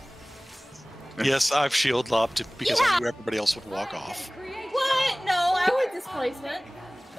yes, I've shield lobbed it because Yeah. I knew everybody else would walk off. What? No, I would displacement.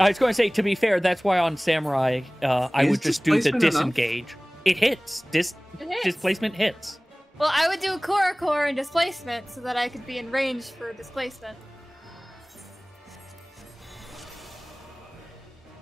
I was going to say, to be fair, that's why on Samurai, uh, I would just do the displacement enough? disengage. It hits. Dis- It hits. Displacement hits. Well, I would do a Core Core and displacement so that I could be in range for displacement.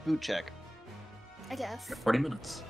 Boot check. I guess. 40 minutes.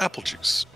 Apple juice.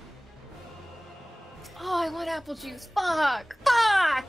Oh, I want apple juice. Fuck. Fuck.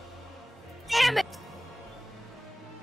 Damn it.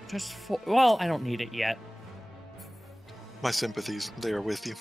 Just for, well, I don't need it yet. My sympathies, they are with you.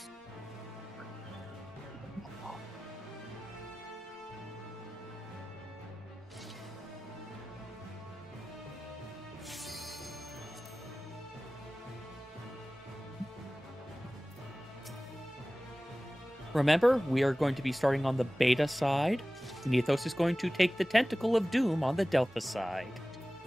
Remember, we are going to be starting on the beta side. Nethos is going to take the tentacle of doom on the delta side.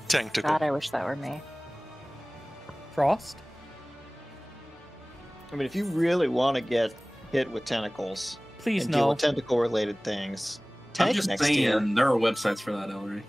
Tentacle. God, I wish that were me. Frost? I mean, if you really want to get hit with tentacles Please and deal no. with tentacle-related things, tank I'm just next saying, year. there are websites for that, Ellery.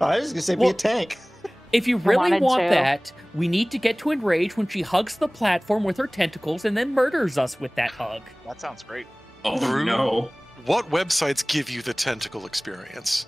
Oh, I was gonna say be a tank. If you really want to. that, we need to get to enrage when she hugs the platform with her tentacles and then murders us with that hug. That sounds great. Oh Through- no. What websites give you the tentacle experience?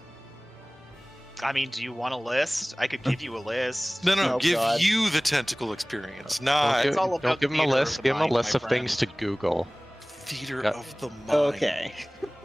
I mean, do you want a list? I could give you a list. No, no, Oh, give God. you the tentacle experience, Don't give, it's all don't about give him a list. the Give him a list my of things to Google. Theater Got- of the mind. Okay.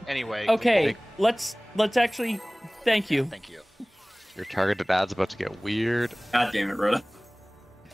Anyway. Okay, let's let's actually. Thank you. Thank you. Your targeted ad's about to get weird. God damn it, Rhoda.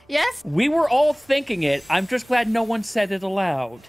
Yes? We were all thinking it. I'm just glad no one said it aloud.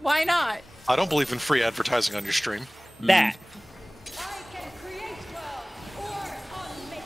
Why not? I don't believe in free advertising on your stream. That. I can create worlds or unmake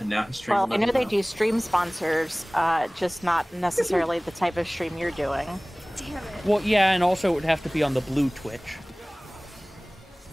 And now his stream Well, I know they do stream sponsors, uh, just not necessarily the type of stream you're doing. Damn it. Well, yeah, and also it would have to be on the blue Twitch.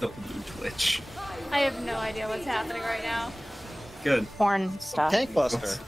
the blue Twitch. I have no idea what's happening right now. Good. Porn stuff. Tank Buster.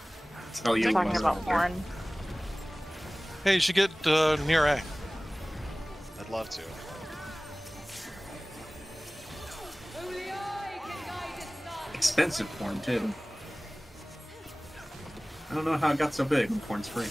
Oh, you talking about porn. there. Porn. Hey, you should get uh, near A. I'd love to. Only I can guide its light. Expensive porn too. I don't know how it got so big when porn's free.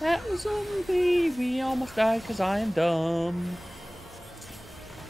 That was a baby almost died because I am dumb.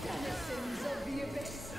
Denizens of the abyss.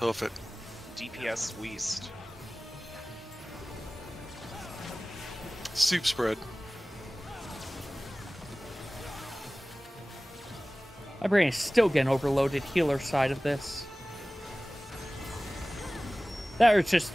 Hoof it. DPS West. Soup spread. My brain is still getting overloaded healer side of this. That was just.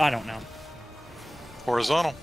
I don't know. Horizontal.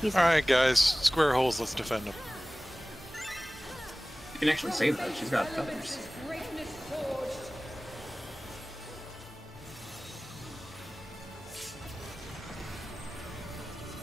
He's Alright, guys. Square holes. Let's defend them. You can actually say that. She's got feathers.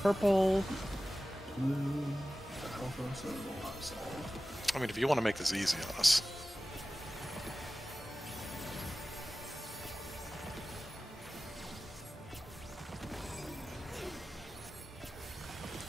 Purple. Mm, I mean, if you want to make this easy on us.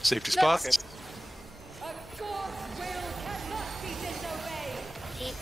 Safety spots. A god's will cannot be disobeyed. Eat.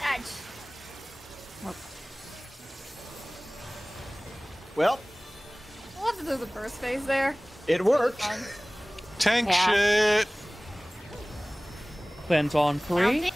Dodge. Well, We'll have to do the burst phase there. it worked. Tank Yeah. shit. Cleanse on three.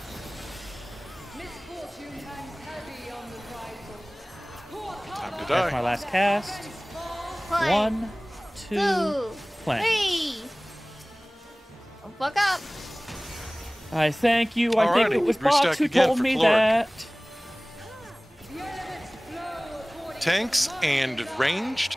Misfortune hangs heavy on the prideful. Poor Time to die. That's my last cast. One, One, two, two, cleanse. three. I thank you. I think it was restack Box who told me Clark. that. The elements flow according Tanks and ranged.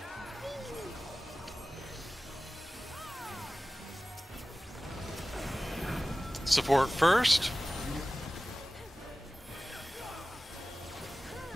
Support first.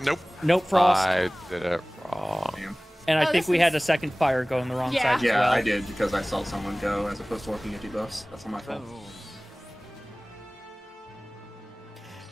Nope. Nope, Frost. I did it wrong. Damn. and I Oh, think this we had a second fire go on the wrong Yeah. side as Yeah, well. I did because I saw someone go as opposed to working at debuffs. That's on my fault.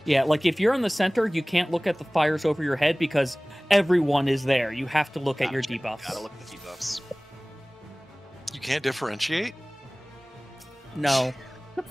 Yeah, like if you're in the center, you can't look at the fires over your head because everyone is there. You have to look at your Gotta check- debuffs. Gotta look at the debuffs. You can't differentiate? No.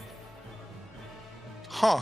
Huh.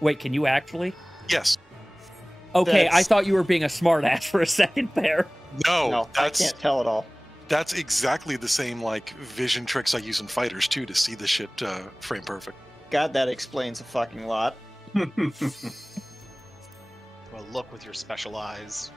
Wait, can you actually? Yes. Okay, I thought you were being a smartass for a second there. No, no, I that's can't tell at all. that's exactly the same like vision tricks I use in fighters too to see the shit uh, frame perfect. God, that explains a fucking lot. Well, look with your special eyes.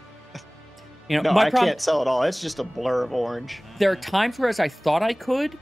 You know, No, my I problem. can't tell at all. It's just a blur of orange. There are times where as I thought I could,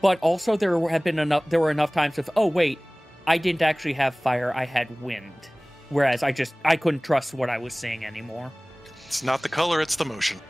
but also there have been enough. There were enough times of oh wait, I didn't actually have fire. I had wind. Whereas I just I couldn't trust what I was seeing anymore. It's not the color, it's the motion.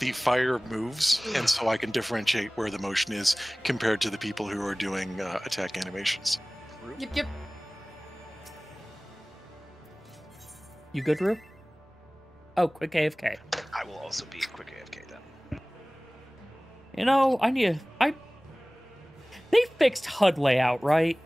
The fire moves, and so I can differentiate where the motion is compared to the people who are doing uh, attack animations. Yep, yep. You good, Rue? Oh, quick AFK. I will also be a quick AFK then. You know, I need. A, I. They fixed HUD layout, right?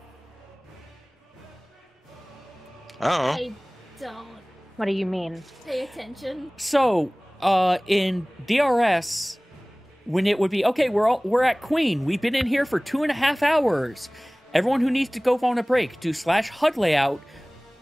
Oh, I don't What do you mean? pay attention. So, uh, in DRS, when it would be okay. We're all we're at Queen. We've been in here for two and a half hours. Everyone who needs to go on a break, do slash HUD layout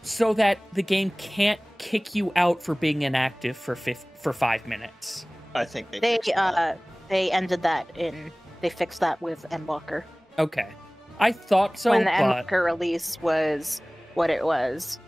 so that the game can't kick you out for being inactive for fif- for five minutes. I think they. They fixed that. uh they ended that in they fixed that with Endwalker. Okay, I thought so, when the but Endwalker release was what it was.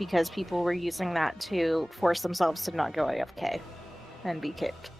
Because people were using that to force themselves to not go AFK and be kicked.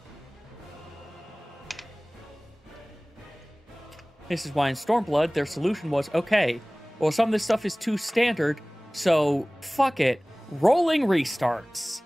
This is why in Stormblood, their solution was okay, well, some of this stuff is too standard, so fuck it, rolling restarts.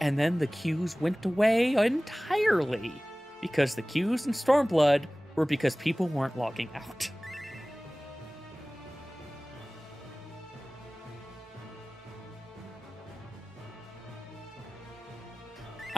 And then the queues went away entirely because the queues in Stormblood were because people weren't logging out.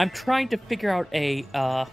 I'm trying to figure out a uh,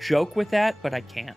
joke with that, but I can't.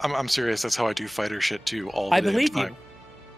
I'm, I'm serious. That's how I do fighter shit too. All the I believe time. you.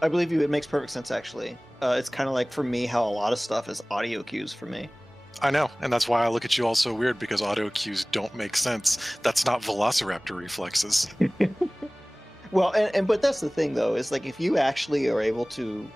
I believe you. It makes perfect sense, actually. Uh, it's kind of like for me how a lot of stuff is audio cues for me. I know, and that's why I look at you all so weird because audio cues don't make sense. That's not Velociraptor reflexes. Well, and, and but that's the thing though is like if you actually are able to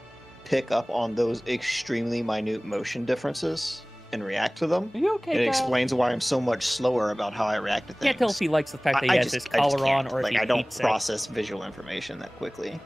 pick up on those extremely minute motion differences and react to them, Are you okay? it Dad? explains why I'm so much slower about how I react to things. Can't tell if he likes the fact that I- he I has just- his collar on can't. or if like he I don't hates it. process visual information that quickly.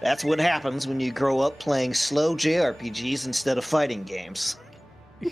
That's what happens when you grow up playing slow JRPGs instead of fighting games.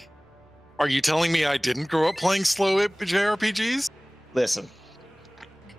Are you telling me I didn't grow up playing slow JRPGs? Listen,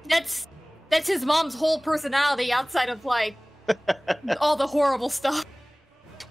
That's that's his mom's whole personality outside of like all the horrible stuff.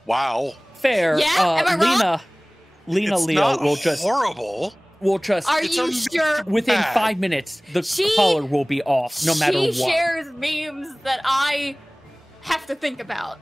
Wow. Fair. Yeah? Uh, Am I wrong? Lena, Lena it's Leo not will just horrible. will just Are It's you sure? within bad. five minutes the She- collar will be off no matter what. she what. shares memes that I have to think about.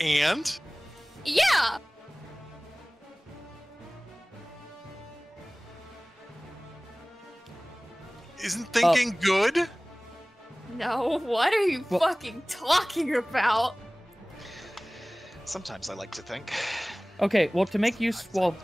And Yeah. Isn't thinking good? No, what are you Well- fucking talking about? Sometimes I like to think. Okay, well to make use Sometimes I well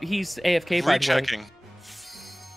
he's AFK by the way.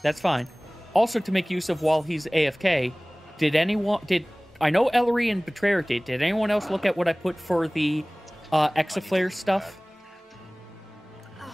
That's fine. Also to make use of while he's AFK, did anyone did I know Ellery and Betrayer did. Did anyone else look at what I put for the uh Exaflare stuff?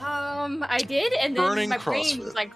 Um, I did, and then Burning my brain was like,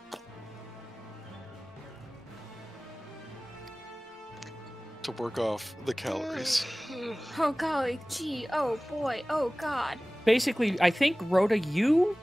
to work off the calories. oh golly, gee, oh boy, oh god. Basically, I think Rhoda, you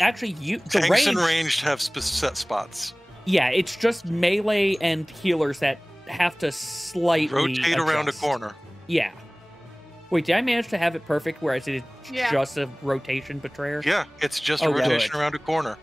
actually you the Tanks range, and ranged have set spots. Yeah, it's just melee and healers that have to slightly Rotate around a corner. Yeah. Wait, did I manage to have it perfect where it's Yeah. just a rotation betrayer? Yeah, it's just Oh, a rotation good. around a corner.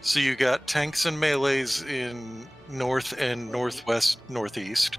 So you got tanks and melees in north and northwest, northeast,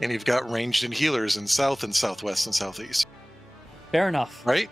and you've got ranged and healers in south and southwest and southeast. Fair enough. Right?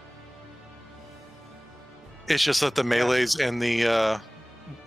It's just that the melees and the uh,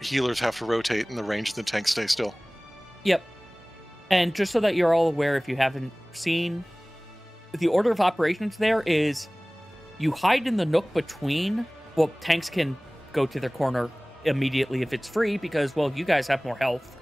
healers have to rotate, and the range and the tanks stay still. Yep. And just so that you're all aware, if you haven't seen, the order of operations there is you hide in the nook between. Well, tanks can go to their corner immediately if it's free because, well, you guys have more health.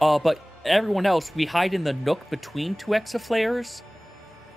Uh, but everyone else, we hide in the nook between two exaflares.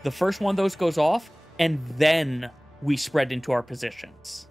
The first one of those goes off, and then we spread into our positions.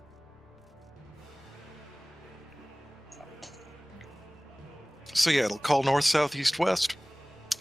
So yeah, it'll call north, south, east, west.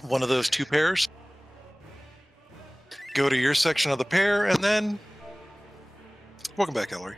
One of those two pairs. Go to your section of the pair, and then welcome back, Ellery.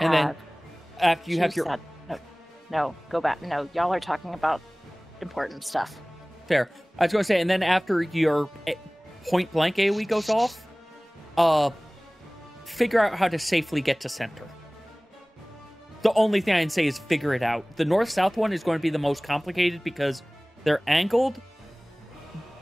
I have. And then After you have your said- no, no, go back. No, y'all are talking about important stuff. Fair. I was going to say, and then after your eh, point blank AoE goes off, uh, figure out how to safely get to center. The only thing I can say is figure it out. The north south one is going to be the most complicated because they're angled,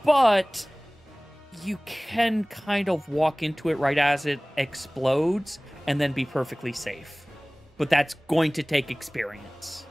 but you can kind of walk into it right as it explodes and then be perfectly safe. but that's going to take experience.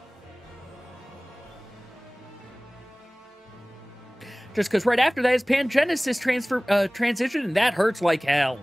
Just because right after that is Pangenesis transfer uh, transition, and that hurts like hell.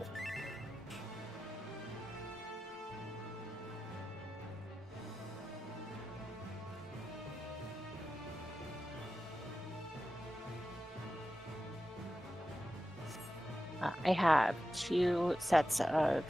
Uh, I have two sets of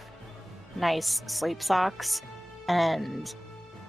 nice sleep socks, and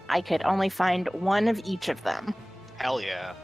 I could only find one of each of them. Hell yeah.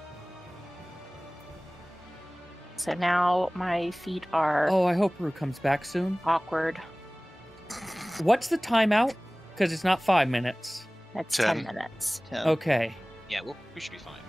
So now my feet are Oh, I hope Rue comes back soon. awkward. What's the timeout? Because it's not five minutes. That's Ten. 10 minutes. Ten. Okay. Yeah, we'll, we should be fine.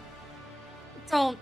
Don't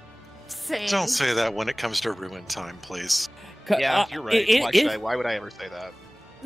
say. Don't say that when it comes to ruin time, please. Yeah, uh, you're right. i- i- why, should if- I, why would I ever say that?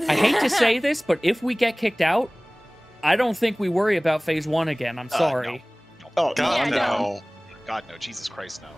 I hate to say this, but if we get kicked out, I don't think we worry about phase one again. I'm Uh, sorry. no. Oh, God, Yeah, down. no. God no, Jesus Christ no.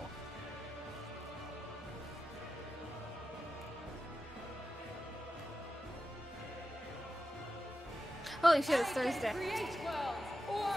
Holy shit, it's Thursday. Create world or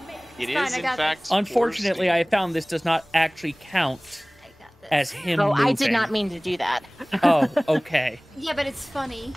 unmake. It fine, in got fact. Unfortunately, I found this does not actually count I got this. as him. Oh, I did not mean to do that. Oh, okay. Yeah, but it's funny.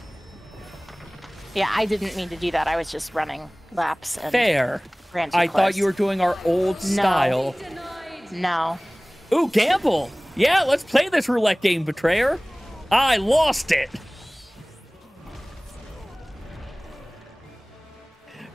Yeah, I didn't mean to do that. I was just running laps and Fair. I thought you were doing our old style. Denied. No. Ooh, gamble. Yeah, let's play this roulette game, Betrayer. I lost it.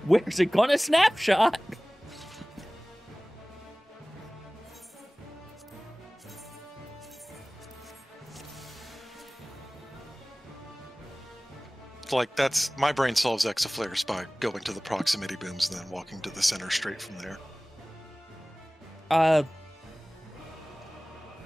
Where's it gonna snapshot? Like that's my brain solves exaflares by going to the proximity booms and then walking to the center straight from there. Uh,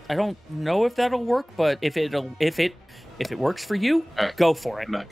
I don't know if that'll work, but if it'll if it if it works for you, Alright. go for it. Back.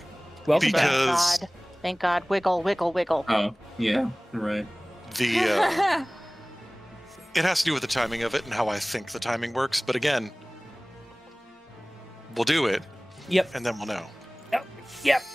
Welcome Because- back. Thank God. Thank God. Wiggle, wiggle, wiggle. Oh, yeah, right. The uh, it has to do with the timing of it and how I think the timing works. But again, we'll do it Yep. and then we'll know. Yep. Sounds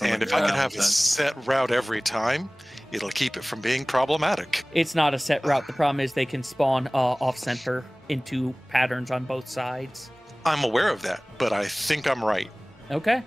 And like if I can have a set route every time, it'll keep it from being problematic. It's not a set route. The problem is they can spawn uh, off center into patterns on both sides. I'm aware of that, but I think I'm right. Okay.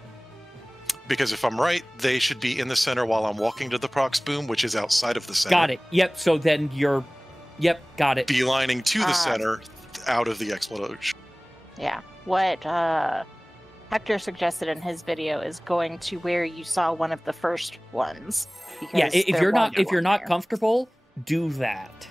Because if I'm right, they should be in the center while I'm walking to the prox boom, which is outside of the center. Got it. Yep. So then you're. Yep. Got it. Beelining to the Ah. center, out of the explosion. Yeah. What uh, Hector suggested in his video is going to where you saw one of the first ones. Yeah. If you're not if you're not there. comfortable, do that.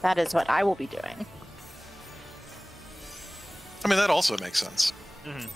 that is what I will be doing. I mean, that also makes sense. Mm-hmm.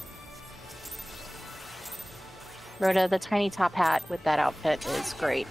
Rhoda, the tiny top hat with that outfit is great.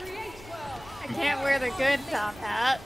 I can't wear the good top hat.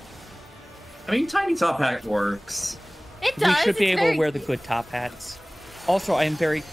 I mean, tiny top hat works. It does. we should be it's able very to wear the good top hats. Also, I am very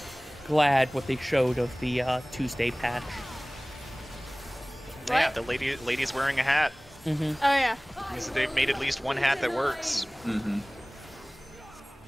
glad what they showed of the uh, Tuesday patch. Yeah, the lady lady's wearing a hat. hmm Oh yeah. Means that they've made at least one hat that works. Mm-hmm.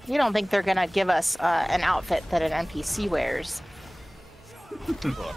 You don't think they're gonna give us uh, an outfit that an NPC wears? Look,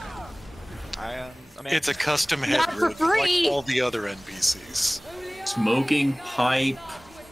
I, um, I mean, It's a custom head Not for free! like all the other NPCs. Smoking pipe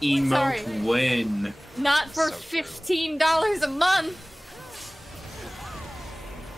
emote Sorry. win. Not for So fifteen dollars a month.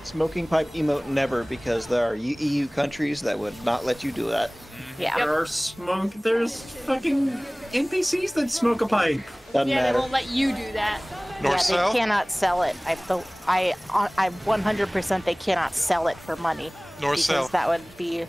Smoking pipe emote never because there are EU countries that would not let you do that. Mm-hmm. Yeah. There are smoke. There's fucking NPCs that smoke a pipe. Doesn't yeah, matter. they won't let you do that. North yeah, south. they cannot sell it. I, the, I, I, 100% they cannot sell it for money North because south. that would be,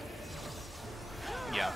yeah.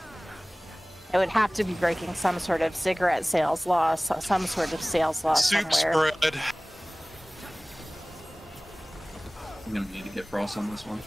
it would have to be breaking some sort of cigarette sales law, some sort of sales law Soup somewhere. spread. I'm gonna need to get Frost on this one.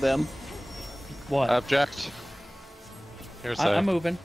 Them. What? Object. Here's I, a I'm moving.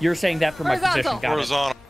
You're saying that for my position. Got it. Horizontal.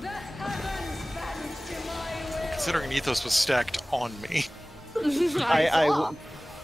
The heavens to my will. Considering Ethos was stacked on me. I, I, saw. w-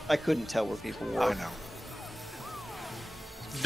I couldn't tell where people were. I know.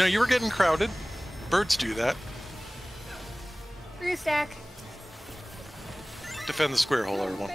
No, you were getting crowded. Birds do that. Free stack. Defend the square hole, everyone.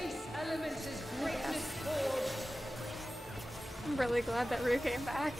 I'm really glad that Rue came back.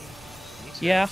Yeah.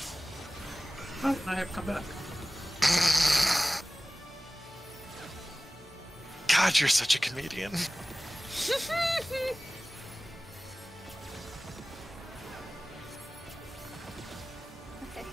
Oh, I have come back. God, you're such a comedian. okay.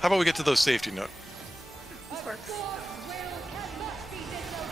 How about we get to those safety notes? This works.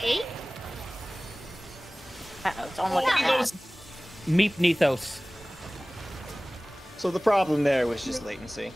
Eight? Uh-oh, don't look at that. Meep Nethos. So the problem there was just latency.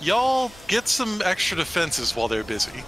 Y'all get some extra defenses while they're busy.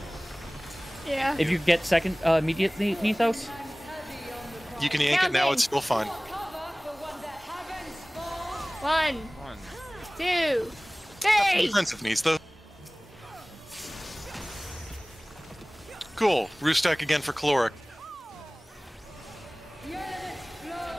Yeah. If you get second uh, immediate Nethos, You can yank it now, it's still fun. One, One. two, Some three. defensive needs though. Cool. Roostack again for caloric.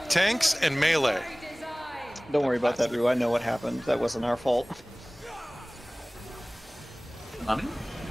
Tanks and melee. Don't worry about that, Rue. I know what happened. That wasn't our fault. Nani?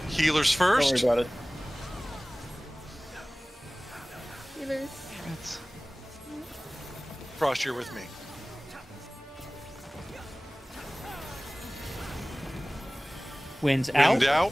Healers Don't worry first. about it. Healers. Frost, you're with me. wins out. Wind out.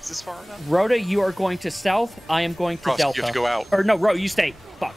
Is this far enough? Rhoda, you are going to south. I am going to Frost, delta. you have to go out. Or no, Ro, you stay. Fuck.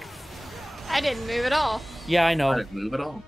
I didn't move at all. Yeah, I know. I didn't move at all.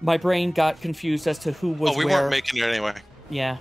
My brain got confused as to who was Oh, we where. weren't making it anyway. yeah.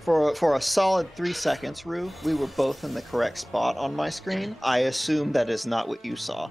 For for a solid three seconds, Rue, we were both in the correct spot on my screen. I assume that is not what you saw.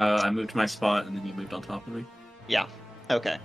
Uh, I moved my spot and then you moved on top of me. Yeah. Okay.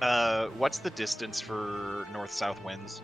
Uh, what's the distance for north-south winds?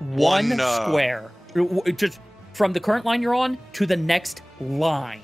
One, One, uh, square. W- w- Just from the current line you're on to the next line.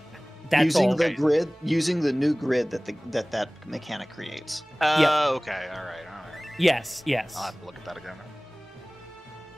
That's using all. the grid, using the new grid that the that that mechanic creates. Uh, okay, all right, all right. Yes, yes. I'll have to look at that again.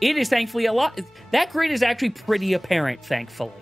It is thankfully a lot. That grid is actually pretty apparent, thankfully.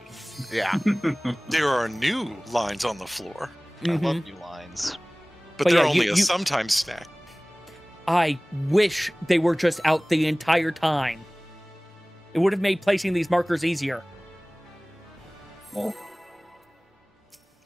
Yeah, There are new lines on the floor, I Mhm. love new lines. but, But they're yeah, only you- a you- sometimes snack. I wish they were just out the entire time. It would have made placing these markers easier. Well,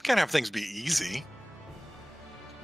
Can't have things be easy.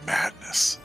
Madness.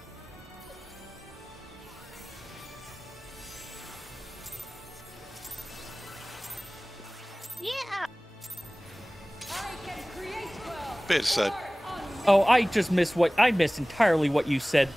Yeah. Bit said. Oh, I just missed what I missed entirely what you said.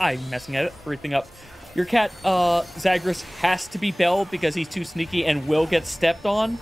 I'm messing it- everything up. Your cat, uh, Zagreus, has to be Bell because he's too sneaky and will get stepped on.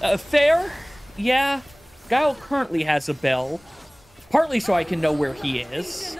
Uh, fair? Yeah. Guile currently has a bell, partly so I can know where he is,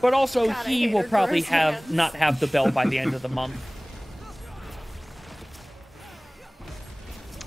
but also God, he will probably have hands. not have the bell by the end of the month.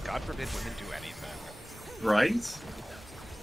God forbid women do anything. right?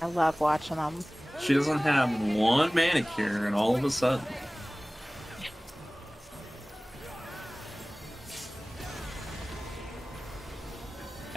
I love watching them. She doesn't have one manicure, and all of a sudden,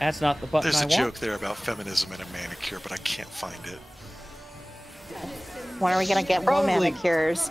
That's not the button There's I a want. joke there about feminism and a manicure, but I can't find it. When are we gonna get more manicures?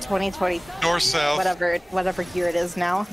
2020, North south. whatever, whatever year it is now.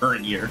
current year.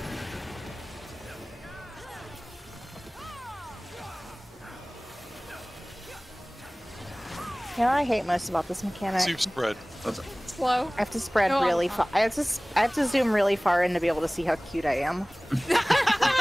You know, what I hate most about this mechanic. Soup spread. That's Slow. I have to spread Go on. really far. I have to. s- I have to zoom really far in to be able to see how cute I am.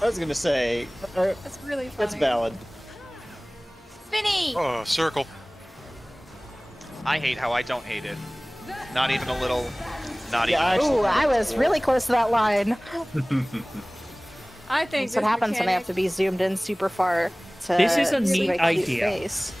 I was gonna say uh, That's really funny. that's valid. Spinny! Oh, circle. I hate how I don't hate it. Not even a little. Not Yeah, I even. actually- Ooh, I was really close to that line. I think That's what this happens when I have to be zoomed in super far to. This is a neat my cute idea. face.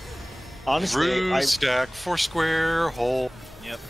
Honestly, Rue I, stack four square hole. Yep.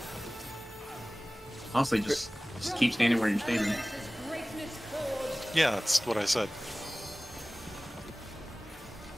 honestly just just keep standing where you're standing. Yeah, that's what I said.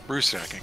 Brew stacking.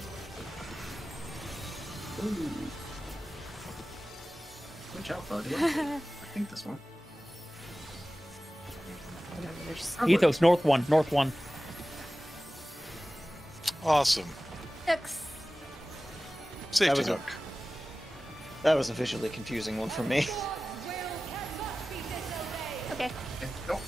Watch out, buddy. I think this one. Ethos, north one, north one. Awesome. X. Safety was a- that was a visually confusing one for me. Okay. Okay, go. Wah!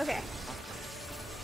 Okay.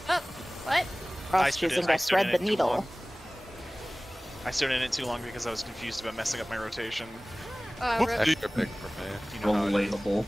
Oh, what? Frost stood choosing in- I to stood thread in the it too needle. long. I stood in it too long because I was confused about messing up my rotation. Uh, Whoop. rip. Extra big for me. You know how it is. Relatable.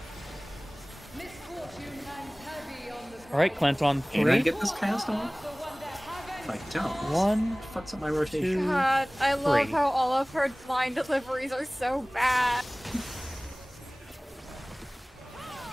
Misfortune hangs heavy on the All right, cleanse on Can I get this cast off? the one that haven't If I don't, One, fucks up my rotation. two, God, I love Three. how all of her line deliveries are so bad.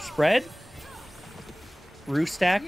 spread. Roo stack.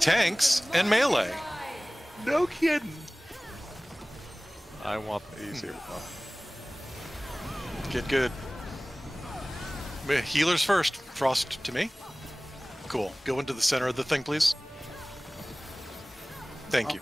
Tanks and melee. No kidding. I want the easier hmm. one. Get good. Healers first. Frost to me. Cool. Go into the center of the thing, please. Thank oh. you.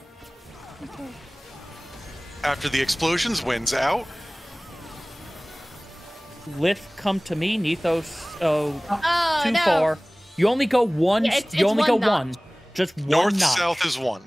After the explosions, winds out. Lift, come to me. Nethos, oh, Oh, too no. far. You only go one. Yeah, it's- you it's only one go notch. one. Just one North notch. south is one.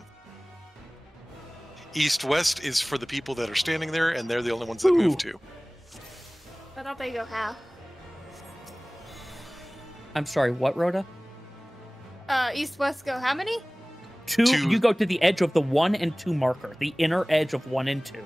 East west is for the people that are standing there, and they're the only ones that Ooh. move to. But I thought they go half. I'm sorry. What, Rhoda? Uh, east west go how many? Two, Two. You go to the edge of the one and two marker. The inner edge of one and two.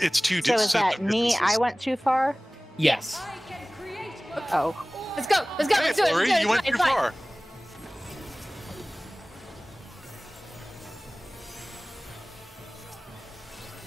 It's two So is that me? businesses. I went too far. Yes. I can create Oh, Let's go. Let's go. Hey, let's do it. Flurry, Let's do it. you went it's too fine, it's far.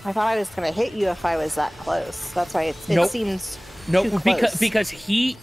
I thought I was gonna hit you if I was that close. That's why it's, it Nope. seems No, too because close. because he,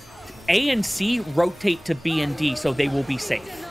A and C rotate to B and D, so they will be safe.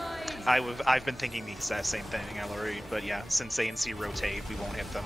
I w- I've been thinking the exact same thing, Ellery, but yeah, since A and C rotate, we won't hit them.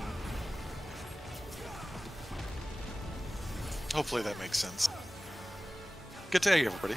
Hopefully that makes sense. Good day, everybody.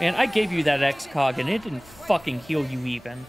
And I gave you that X cog, and it didn't fucking heal you even.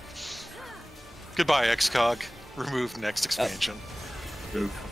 Goodbye, XCOG. Remove next expansion. Oof.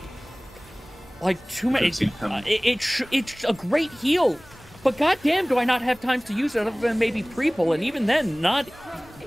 Like too many. Could've it uh, it, it it's a great heal, but goddamn, do I not have time to use it other than maybe pre-pull, and even then, not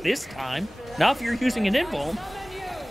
this time. Not if you're using an invuln.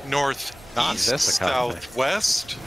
North, Not east, southwest.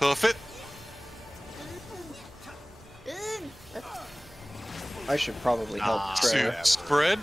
Hoof it. I should probably help Ah, Trey. Suit spread.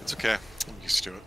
It's okay. I'm used to it.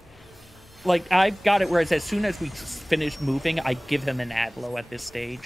Like I've got it. Whereas as soon as we finish moving, I give him an Adlo at this stage.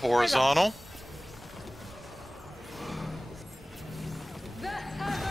Horizontal.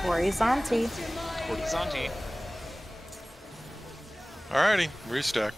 Horizonte. Horizonte. Alrighty, restack.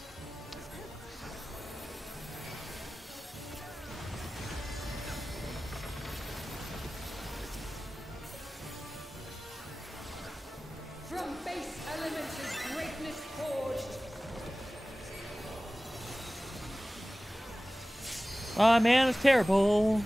Ah man, it's terrible.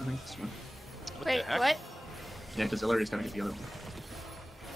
I think this one. What Wait, what? Yeah, because Ellery's gonna get the other one.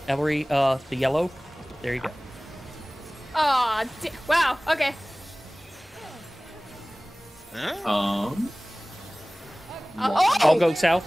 Ellery, uh, the yellow. There you go. Aw, di- wow. Okay. Huh? Um. Uh, what? oh, I'll go south.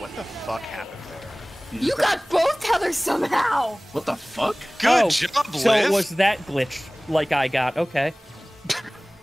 What the fuck happened there? you just got both tethers somehow. What the fuck? Good Oh, job, So Liv. was that glitch like I got? Okay.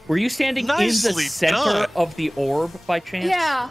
Were you standing in the center done. of the orb by chance? Yeah.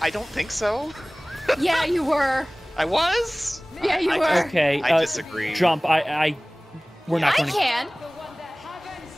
I don't think so. Yeah, you were. I was. Yeah, you I- were. Okay. I uh, disagree. Jump. I. I. We're not I going to. can. The one that haven't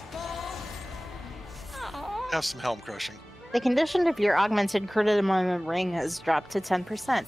spawned. Have some helm crushing. The condition of your augmented cardamom ring has dropped to 10%.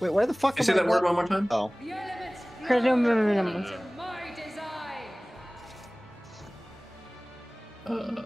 Wait, where the fuck Can you say I that word one more time? Oh, The elements Cardamom. Uh,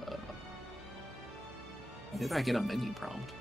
did I get a menu prompt?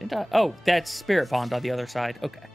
Did I- Oh, that's Spirit Bond on the other side. Okay.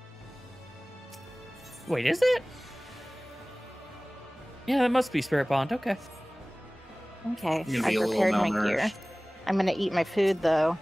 Wait, is it? Yeah, that must be Spirit Bond. Okay. Okay, I be a little prepared my gear. I'm gonna eat my food though.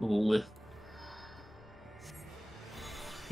Li-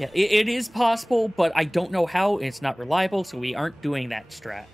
Yeah, it, it is possible, but I don't know how. It's not reliable, so we aren't doing that strat.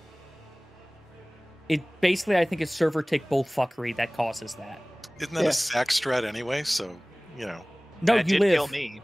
It basically, I think, it's server tick bull fuckery that causes that. Isn't that Yeah. a sack strat anyway? So, you know. No, That you did live. kill me.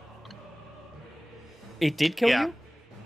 It did kill Yeah. you.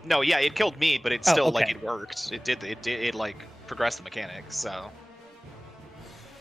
No, yeah, it killed me, but it Oh, still like it worked. It did. It did. It like progressed the mechanics. So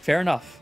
Fair enough.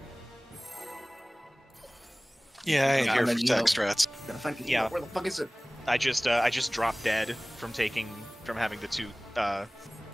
Yeah, I ain't here for then, tech strats. Gotta find it. Yeah. Where the fuck is it? I just uh, I just dropped dead from taking from having the two uh,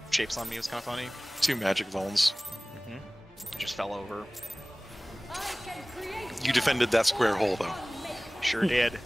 shapes on me. It was kind of funny. Two magic vulns. I just fell over. I can create You defended that square hole though. Sure did.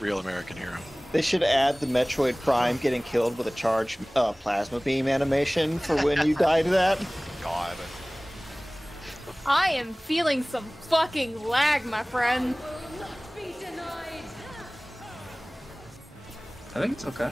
Real American hero. They should add the Metroid Prime getting killed with a charged uh, plasma beam animation for when you die to that. God. I am feeling some fucking lag, my friend. I think it's okay.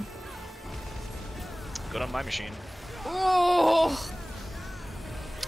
Good on my machine. Oh,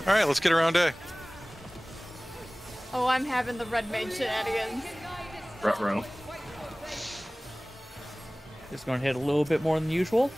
All right, let's get around A. oh, I'm having the red mage shenanigans. Rut row. Just going to hit a little bit more than usual.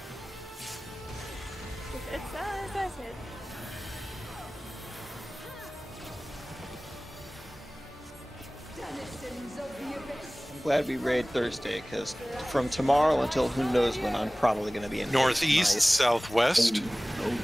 Glad we raid Thursday because from tomorrow until who knows when, I'm probably going to be in Northeast, Nice. southwest. Oh.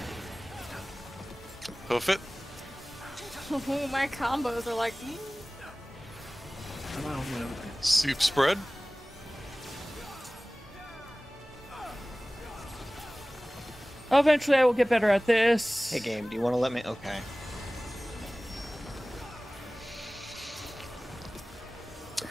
Hoof it. Oh, my combos are like. mm. Come on, whatever. Soup spread. Eventually, I will get better at this. Hey, game, do you want to let me? Okay.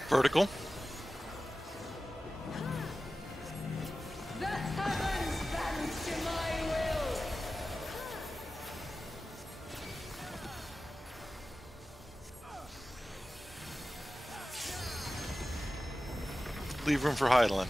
Vertical. Leave room for Hydaelyn.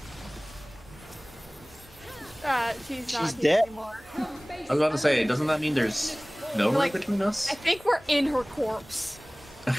Uh, she's She's here dead. anymore. I was about to say, doesn't that mean there's no room Like- between us? I think we're in her corpse.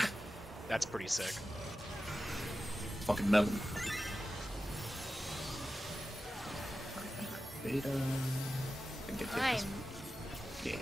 That's pretty sick. Fucking metal. Beta. Get Fine. Yeah.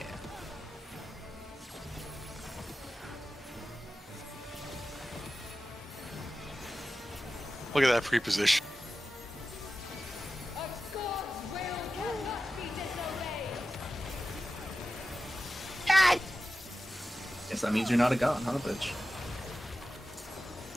Look at that preposition. A God's will cannot be disobeyed. Guess that means you're not a god, huh, bitch?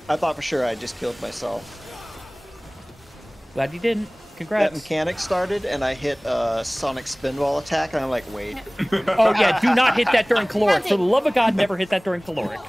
I thought for sure I just killed myself. Glad you didn't. Congrats. That mechanic started, and I hit a Sonic Spinball attack, and I'm like, wait. oh yeah, do not hit that during caloric. For the love of God, never hit that during caloric.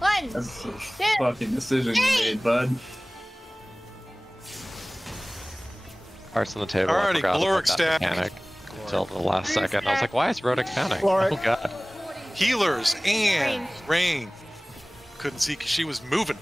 Counting. One. That's a Two. fucking decision you made, bud. Cards on the table. I Alrighty, forgot about caloric stack. Mechanic until the last second. I was like, why is Rhotic panic? Caloric. Oh god. Healers and Range. rain. Couldn't see because she was moving.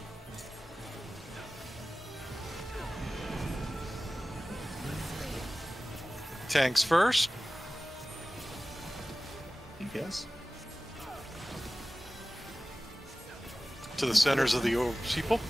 Tanks first. You guess? To the centers of the o- people.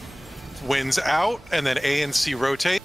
Wins out, and then A and C rotate.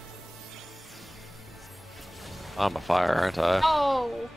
I'm a fire, aren't I? Oh.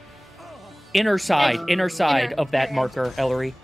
Inner side, Inner- inner side inner- of that inner. marker, Ellery.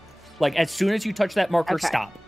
Like as soon as you touch that marker, Okay. stop.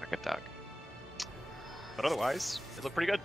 Like a duck. But otherwise, it looked pretty good.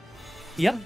Yep.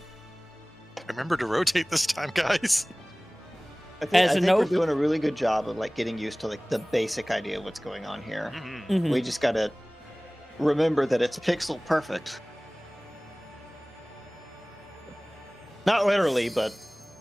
Remember to rotate this time, guys. I think, As I a think note- we're doing a really good job of like getting used to like the basic idea of what's going on here. Mhm. Mhm. We just gotta remember that it's pixel perfect. Not literally, but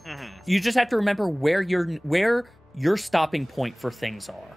Mhm. You just have to remember where your where your stopping point for things are.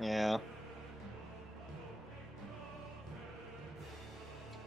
yeah.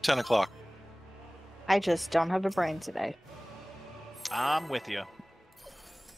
10 o'clock. I just don't have a brain today. I'm with you.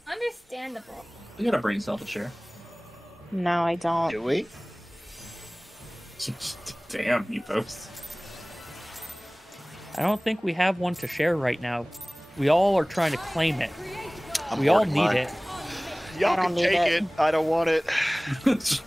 Understandable. We got a brain cell to share. No, I don't. Do we? Damn, you post. I don't think we have one to share right now. We all are trying to claim it. I'm we all need mine. it. Y'all can take it. it. I don't want it.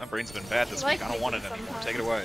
My brain's been bad this Like week. I don't want it anymore. sometimes. Take it away.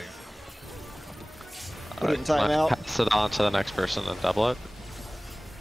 Put it in timeout. Pass it on to the next person and double it.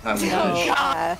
I'm No, uh,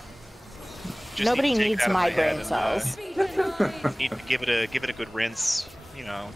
Just nobody need needs it my head brain and, uh, cells. need to give it a give it a good rinse. You know,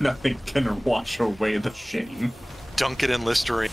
Nothing can wash away the shame. Dunk it in Listerine.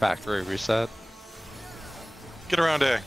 Factory reset. Get around A.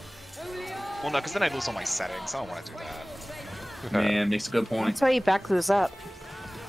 Well, no, because then I lose all my settings. I don't want to do that. Man, makes a good point. That's why you back those up.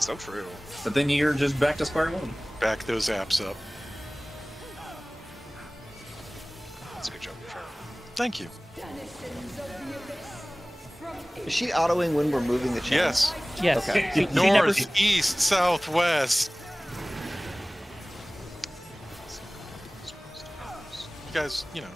So true. But then you're just back to square one. Back those apps up. Thank you. Is she autoing when we're moving the channel? Yes. Yes. Okay. She, she never, North, east, south, west. You guys, you know.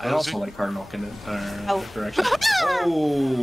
I also are- like Cardinal in uh, Oh. direction. oh.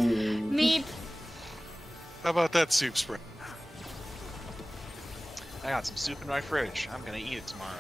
Meep. How about that soup spray? I got some soup in my fridge. I'm gonna eat it tomorrow.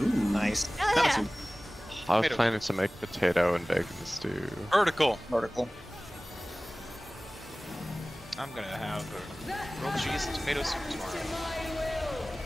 Ooh. Nice. Oh That's yeah. I was Tomato. planning to make potato and bacon stew. Vertical. Vertical. I'm gonna have a grilled cheese and tomato soup tomorrow.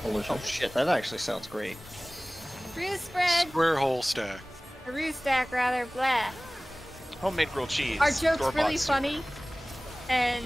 delicious. Oh shit, that actually sounds great. Roost spread. Square hole stack. A roost stack, rather. Blah. Homemade grilled cheese. Our joke's really soup. funny. And.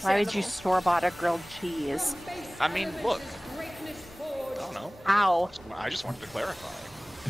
Why would you store bought a grilled cheese? I mean, look. I don't know. Ow. I just wanted to clarify.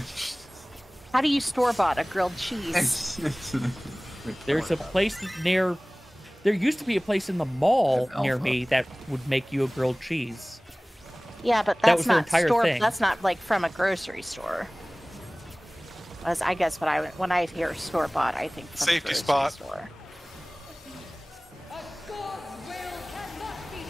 How do you store bought a grilled cheese? there's a place near. There used to be a place in the mall near me that would make you a grilled cheese. Yeah, but That that's was not entire store. thing. That's not like from a grocery store. As I guess what I when I hear store bought, I think from Safety grocery spot. Store.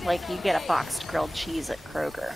Like you get a boxed grilled cheese at Kroger.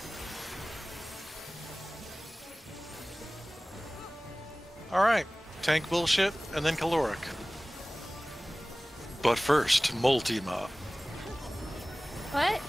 All right. Tank bullshit, and then caloric. But first, Multima. What?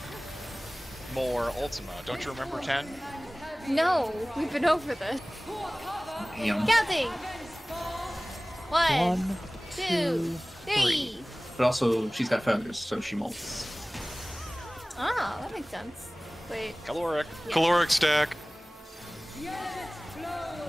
More Ultima. Don't you remember 10? No, we've been over this. Damn. Counting. One, One, two, two, three. But also, she's got feathers, so she molts. Ah, that makes sense. Wait. Caloric. Caloric stack.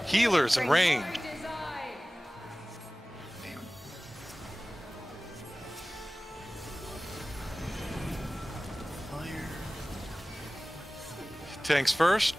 Healers and rain. Tanks first.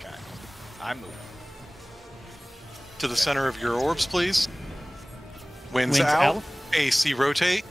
Okay. I'm moving. To the center of your orbs, please. Winds, Winds out. out. AC rotate.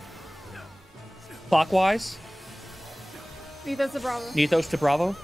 Clockwise. Nethos the Bravo. Nethos to Bravo.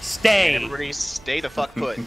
Stay. Everybody stay the fuck put.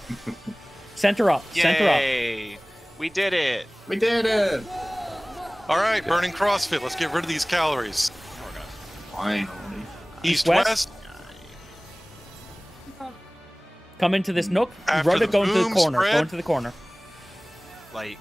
Center up. Center up. We did it! We did it! All right, burning CrossFit. Let's get rid of these calories. Now we're gonna Finally. East, west. west. Come into this nook. After Run the it. Go into the boom corner. Go into the corner. like,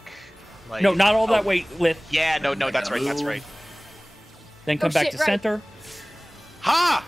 like. No, not all that oh, way. Lith. Yeah, no, no, that's right, that's right. Then come Oh, back shit, to right. center. Ha!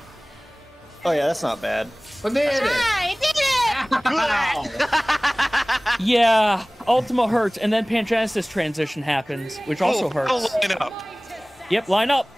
Oh yeah, that's not bad. We ah, did it! I did it! Yeah, Ultima hurts, and then Pangenesis transition happens, which oh, also Cool. I'll hurts. line up. Yep, line up.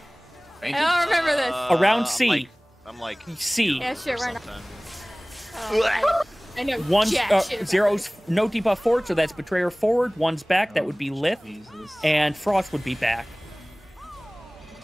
I don't remember this. Uh, Around I'm C. like- I'm like. C. yeah, sure, or right now. Oh, I know. One's jack uh, shit zero's no debuff forward, so that's Betrayer forward. One's back, that would be Lith, Jesus. and Frost would be back.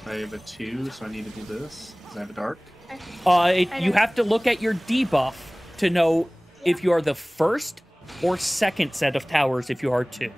I have a two, so I need to do this. 'cause I have a dark. Uh, it, you have to look at your debuff to know if you are the first or second set of towers if you are two.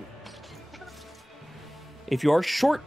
If you are short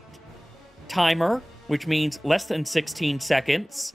timer, which means less than 16 seconds,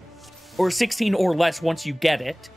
or 16 or less once you get it,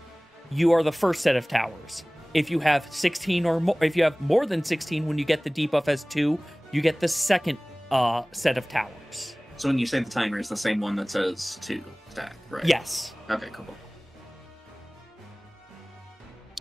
you are the first set of towers. If you have 16 or more, if you have more than 16 when you get the debuff as two, you get the second uh, set of towers. So when you say the timer, it's the same one that says two stack, right? Yes. Okay, cool.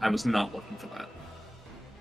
I was not looking for that.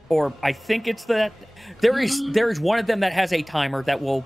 or I think it's that there is Mm-hmm. there is one of them that has a timer that will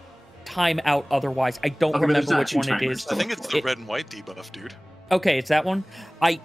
time out otherwise. I don't Okay, but remember which one it timers, is. though. I think it's the It- red and white debuff, dude. Okay, it's that one. I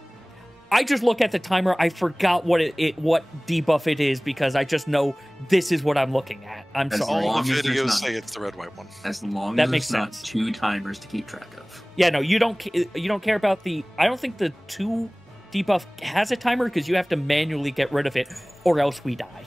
I just look at the timer. I forgot what it, it what debuff it is because I just know this is what I'm looking at. I'm As sorry. All the videos not- say it's the red white one. As long That as makes it's not sense. two timers to keep track of. Yeah, no, you don't you don't care about the I don't think the 2 debuff has a timer because you have to manually get rid of it or else we die.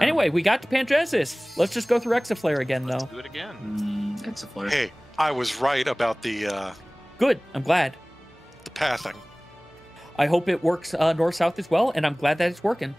Anyway, we got to Pangenesis. Let's just go through Exaflare again, Let's though. do it again. Mm, it's a flare. Hey, I was right about the uh, Good. I'm glad. the pathing. I hope it works uh, north south as well, and I'm glad that it's working.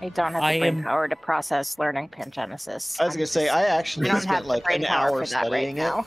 I don't have the I brain am- power to process learning Pangenesis. I was I'm gonna say just- I I actually don't have spent like brain an hour for that right studying it, now.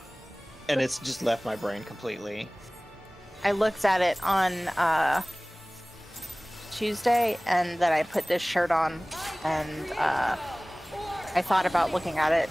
and it's just left my brain completely. I looked at it on uh, Tuesday, and then I put this shirt on, and uh, I thought about looking at it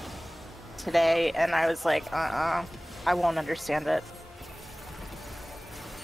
today, and I was like, uh-uh, I won't understand it.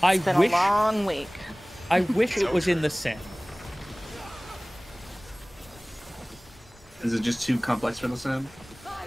I It's been wish a long week. I wish it was in the sim. Is it just too complex for the sim?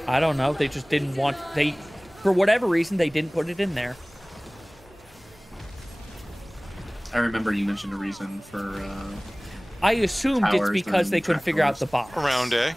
I don't know. They just didn't want they for whatever reason they didn't put it in there. I remember you mentioned a reason for. Uh, I assumed it's because they couldn't figure out the box. Around A.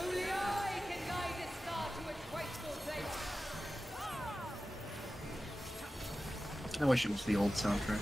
Only I can guide this star to its rightful place. I wish it was the old soundtrack.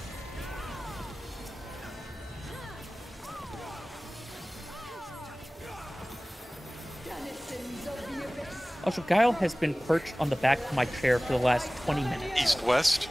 Denizens of the abyss. Also, Guile has been perched on the back of my chair for the last 20 minutes. East West.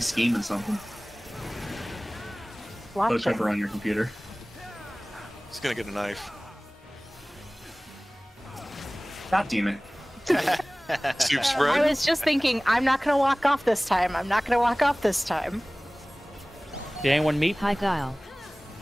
He's scheming something. Watch Photoshop it. her on your computer. He's gonna get a knife. God damn it. Soup I was just thinking, I'm not gonna walk off this time. I'm not gonna walk off this time. Did anyone meet? Hi, Guile.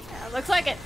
Yeah, looks like it.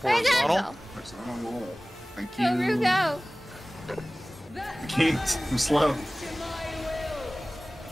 Horizontal. Horizontal. Thank you. Go, Rugo. I can't. I'm slow.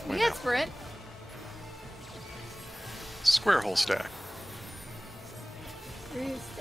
You get sprint. Square hole stack.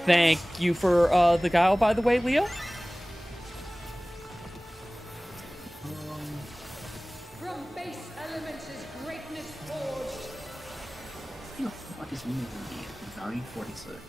Thank you for uh, the Guile, by the way, Leo. From base elements is greatness forged. Who the fuck is moving me? Value 46.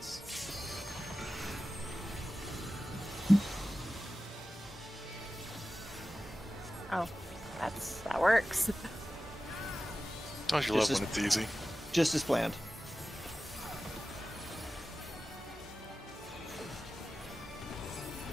Oh, that's that works. Don't you This love is- when it's easy? Just as planned.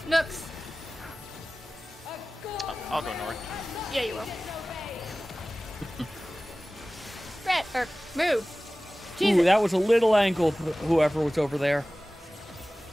Nooks. I'll go north. Yeah, you will. Brett, or move. Ooh, that was a little angled, wh- whoever was over there.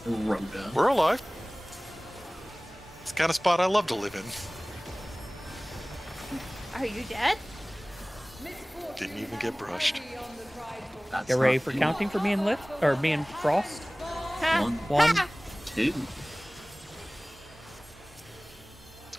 Rhoda. We're alive. It's the kind of spot I love to live in. Are you dead? Didn't even get brushed. That's Get ready for two. counting for me and Lift? Or me and Frost? Ha. One. One. Ha. Two.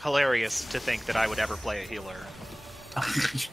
Hilarious to think that I would ever play a healer.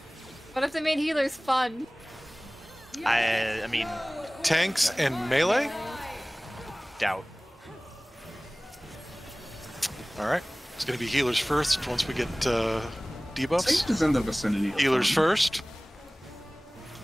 What if they made healers fun? I, I mean, Tanks and melee. doubt. All right. It's gonna be healers first. Once we get uh, debuffs. Safe is in the vicinity. of Healers fun. first.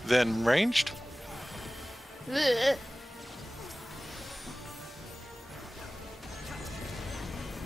Then ranged. Ugh.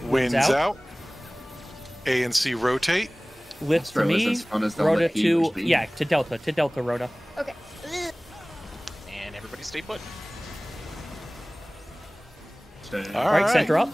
Winds out. out. A and C rotate. Lift to me, as fun as they'll Rhoda let healers to yeah to Delta to Delta Rota. Okay. And everybody stay put. Stay. All All right, right. center up.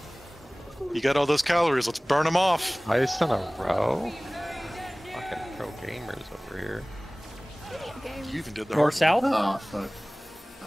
You got all those calories. Let's burn them off. Twice in a row. Fucking pro gamers over here. Okay. You even did the North hard. south. Oh, fuck.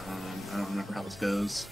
Um, I don't remember how this goes.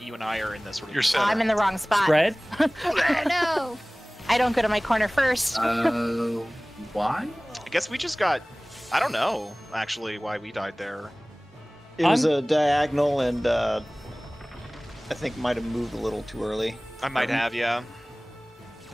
You and I are in this sort of. You're Oh, center. I'm in the wrong spot. Spread. Oh no. I don't go to my corner first. Uh, why? I guess we just got. I don't know actually why we died there. It was I'm- a diagonal, and uh, I think might have moved a little too early. I might Um, have, yeah.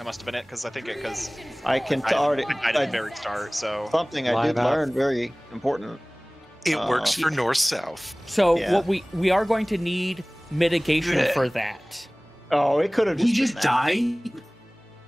That must have been it, because I think it, because I can I, t- already I died at I- the very start, so. something I did up. learn very important. It Uh, works for north south. So Yeah. what we we are going to need mitigation Yeah. for that. Oh, it could have. We just died?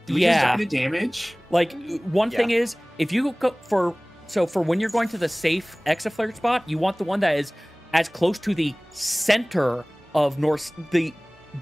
Did we Yeah. just die to damage? Like one Yeah. thing is, if you go for so for when you're going to the safe exaflare spot, you want the one that is as close to the center of north, the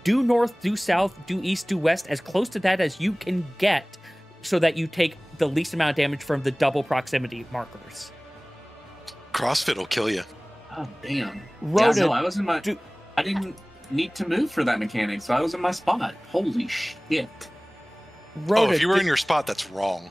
due north, due south, due east, due west, as close to that as you can get so that you take the least amount of damage from the double proximity markers. CrossFit will kill you. Oh damn. Rhoda, yeah, no, I was in my. do- I didn't need to move for that mechanic, so I was in my spot. Holy shit. Rhoda, oh, if you were do- in your spot, that's wrong.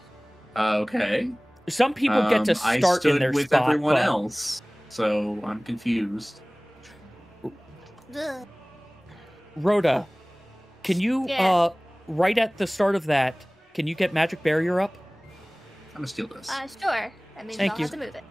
Okay. some people get to Um, I start stood in their with spot. everyone but else, so I'm confused. Ugh. Rhoda, can you Yeah. uh right at the start of that, can you get magic barrier up? I'm gonna steal this. Uh, sure. That means Thank I'll you. have to move it.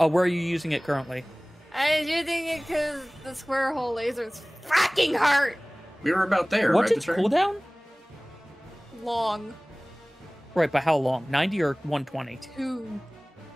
Uh, where are you using it currently? I was using it because the square hole lasers fucking hurt. we were about there, What's right? its Betrayer? cooldown? Long. Right, but how long? 90 or 120? Two.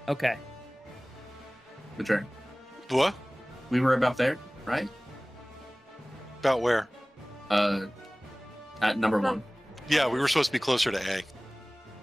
Okay. Betrayer. What? We were about there, right? About where? Uh, at number one. Yeah, we were supposed to be closer to A.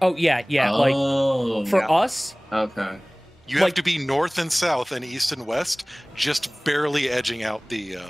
Oh yeah, yeah. Like oh, for yeah. us, Okay. You Like- have to be north and south and east and west, just barely edging out the. Uh, The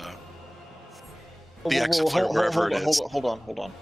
Whoa, whoa, exit whoa, flare, wherever hold it. Hold on, hold on, hold on.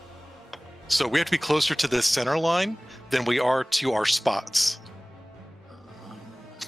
so we have to be closer to this center line than we are to our spots.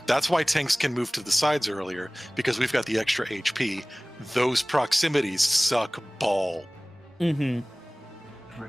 That's why tanks can move to the sides earlier because we've got the extra HP. Those proximities suck ball. mm-hmm.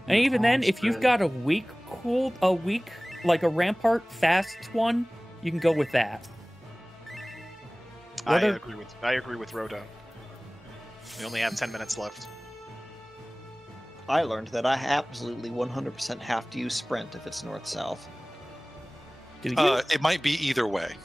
And even then, if you've got a weak cool, a weak like a rampart fast one, you can go with that. I are- agree with I agree with Rhoda. We only have ten minutes left. I learned that I absolutely 100% have to use sprint if it's north south. Uh, it might be either way.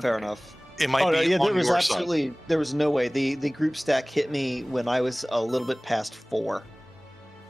Fair enough. It might oh no, be yeah, on there was your side. absolutely there was no way. The the group stack hit me when I was a little bit past four.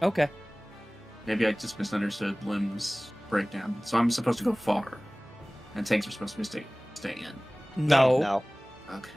okay. Maybe I just misunderstood Lim's breakdown. So I'm supposed to go far, and tanks are supposed to stay stay in. No. No. Okay.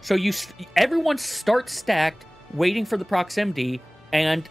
So you st- everyone starts stacked, waiting for the proximity, and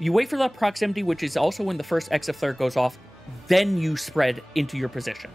you wait for that proximity, which is also when the first exaflare goes off. Then you spread into your position.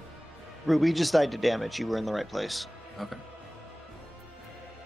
We just died to damage. You were in the right place. Okay.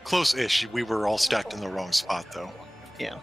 Close-ish. We were all stacked in the wrong spot, though. Yeah.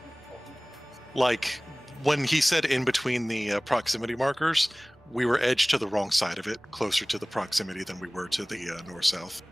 Like when he said in between the uh, proximity markers, we were edged to the wrong side of it, closer to the proximity than we were to the uh, north-south.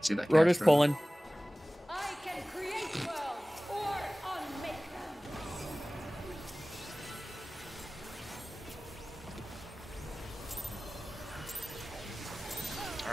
See that? Rhoda's Castro? pulling.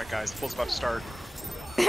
All right, guys, the pool's about to start.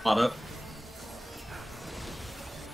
Spot up.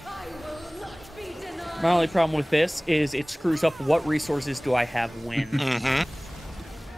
I will not be denied. My only problem with this is it screws up what resources do I have when. Mm-hmm.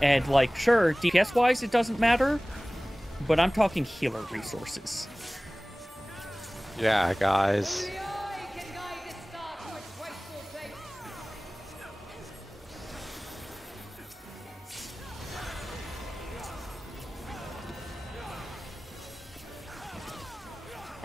and like, sure, DPS wise it doesn't matter, but I'm talking healer resources. Yeah, guys.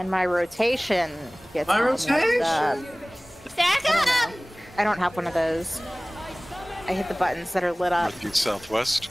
And my rotation gets My rotation! up. Stack up! I don't have one of those. I hit the buttons that are lit up. Northeast, southwest.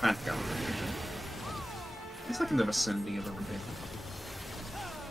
I forgot what I did. It's like in the vicinity of everything.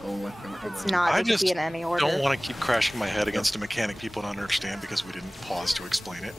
Oh, what It's I not. I It just be in any order. Don't want to keep crashing my head against a mechanic people don't understand because we didn't pause to explain it.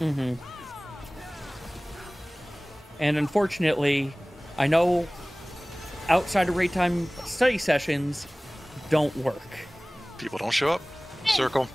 Mm-hmm. And unfortunately, I know outside of raid time study sessions don't work. People don't show up. Circle.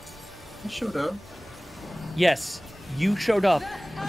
I showed up. Yes, you showed up.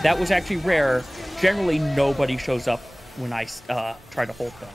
That was actually rare. Generally, nobody shows up when I uh, try to hold them.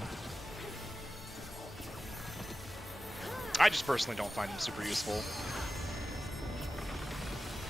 I just personally don't find them super useful.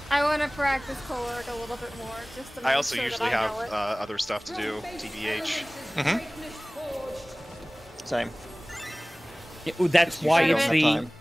I want to practice caloric a little bit more, just to make I also sure usually that I have uh, other stuff to do. TBH. Mhm. Same. Yeah, well, that's why it's the. time.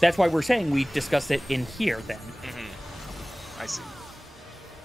That's why we're saying we discuss it in here then. Mm-hmm. I see.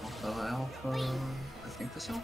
Alpha, alpha. I think this alpha.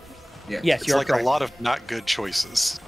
Yeah. Yes, It's you're like correct. a lot of not good choices.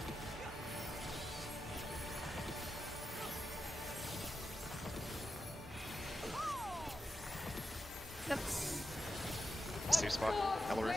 Yep. Safe spot. Ellery.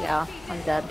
Yeah, I'm dead.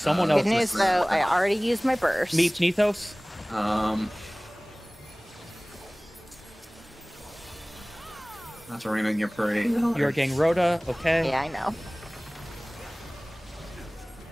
Someone Uh, else. Good news though, I already used my burst. Meet Nethos. Um. Not to rain on your parade. You're getting Rhoda, okay. Yeah, I know.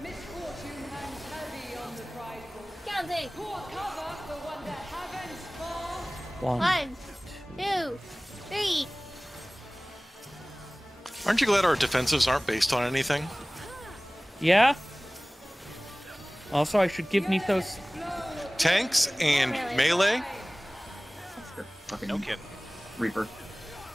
Misfortune hangs heavy on the prideful. Counting. Poor cover for one that heavens fall. One. One, two, three. Aren't you glad our defensives aren't based on anything? Yeah? Also, I should give Nethos. Tanks and melee. Fucking No kidding. Reaper.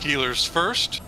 Healers first.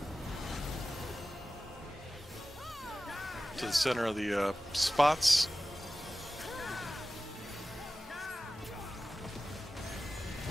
To the center of the uh, spots.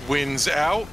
Wins out.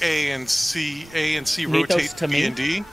A and C, A and C Nethos rotate to B me. and D.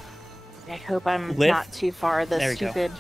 I hope I'm Lift. not too far. The There you go. stupid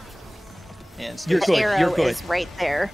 And You're the good, arrow you're good. is right there.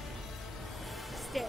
Stick.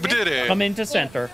But did it? Come into center.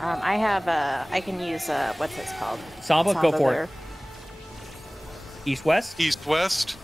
Um, I have a. I can use a. What's this called? Samba, go for there. it. East west. East west.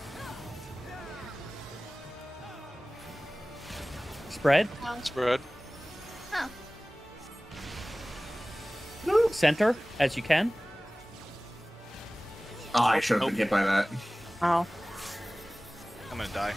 Spread. Spread. Oh. Center, as you can. Oh, I should have been hit by that. Oh, I'm gonna die.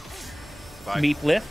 Bye. Meet lift.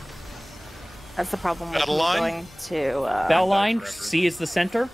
that's the problem with Battle me line? going to. Uh, Battle line. C is the center. Is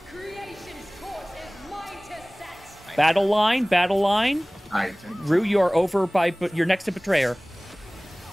mine to set. Battle line. Battle line. I Rue, you are over by. but You're next to Betrayer.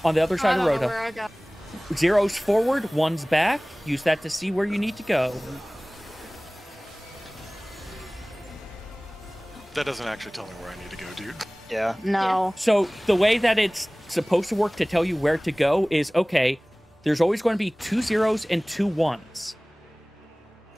On the other side of don't know where Rhoda. Zero's forward. One's back. Use that to see where you need to go. That doesn't actually tell me where I need to go, dude. Yeah. no. So the way that it's supposed to work to tell you where to go is okay. There's always going to be two zeros and two ones.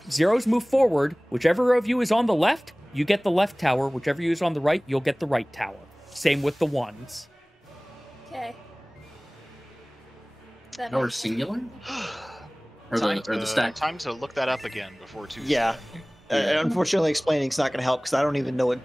Zeros move forward. Whichever of you is on the left, you get the left tower. Whichever you is on the right, you'll get the right tower. Same with the ones. Okay. That Or singular? Or time, the, or the to, stack. time to look that up again before Tuesday. Yeah. Uh, Yeah. unfortunately, explaining's not going to help because I don't even know what,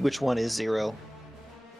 which one is zero.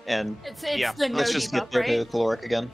And It's it's Yeah, the let's just debuff, get there right? to caloric again.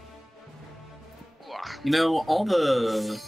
You know, all the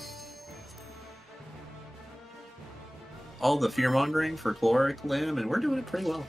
all the fear mongering for caloric limb, and we're doing it pretty well.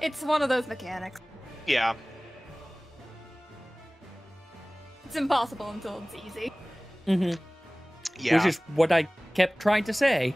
It's one of those mechanics. Yeah. It's impossible until it's easy. Mm-hmm. Yeah. Which is what I kept trying to say.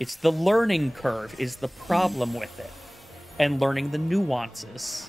It's the learning curve is the problem with it. And learning the nuances.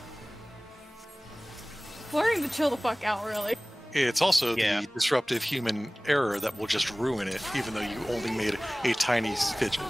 Learning to chill the fuck out, really. It's also Yeah. the disruptive human error that will just ruin it, even though you only made a tiny fidget.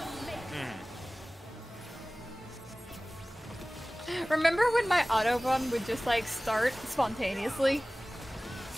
Hmm. Remember when my auto run would just like start spontaneously?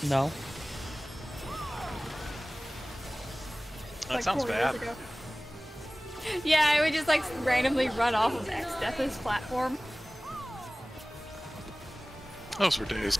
No. That like sounds four bad. Years ago? Yeah, I would just like randomly run off of X Death's platform. Those were days.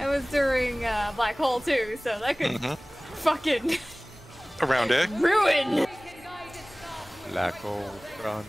It was during uh, Black Hole too, so that could Mhm. fucking Around it ruin. Black hole run.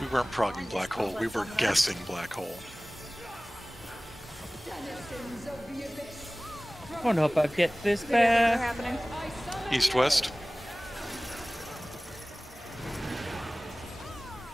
We weren't progging black hole. We were guessing black hole. I don't know if I get this Videos that are back. happening. I summon East west.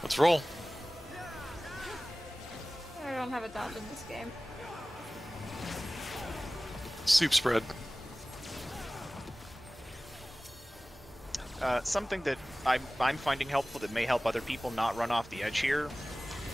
Let's roll. I don't have a dodge in this game. Soup spread. Uh, something that I'm, I'm finding helpful that may help other people not run off the edge here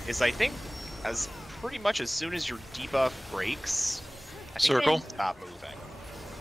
is I think as pretty much as soon as your debuff breaks, I think Circle. you stop moving.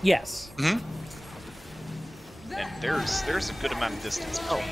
Yes. Mm hmm And there's there's a good amount of distance between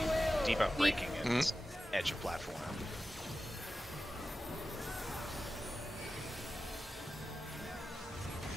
debuff breaking and Mhm. edge of platform.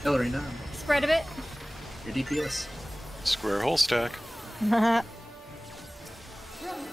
Hillary, no. Spread a bit. Your DPS. Square hole stack. from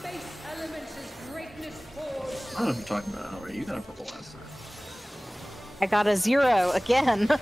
base elements is greatness. I don't know if you're talking about Hillary. You got a purple last time. I got a zero again.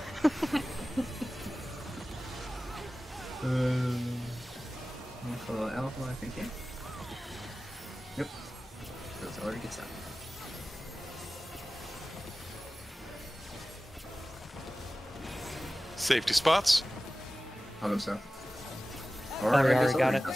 Um, for alpha, I think, yeah. Yep. So it's already gets out. Safety spots. I don't know. Or oh, already got already it. Go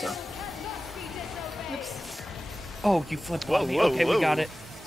oh, you flipped whoa, whoa okay, whoa. we got it.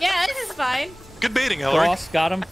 yeah, this is fine. Good baiting, Hillary. Cross, got him.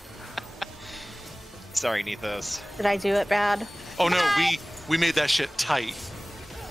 Sorry, Nethos. Did I do it bad? Oh no, we we made that shit tight.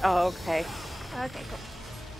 Oh, okay. Okay, cool.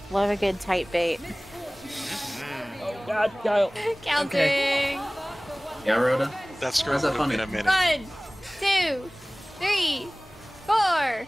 Love a good tight bait. Oh God, Kyle. Counting. Yeah, Rhoda. That's How's that funny? in a minute. One, two, three, four.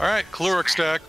All right, caloric stack.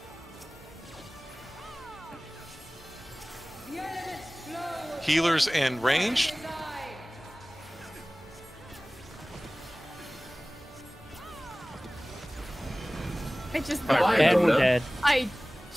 Healers and ranged. Just died. And we're dead. I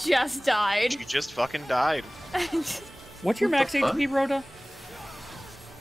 just died. You just fucking died. What's your What max the fuck? HP, Rhoda?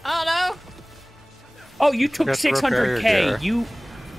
I don't know. Oh, you took Forgot to 600k. You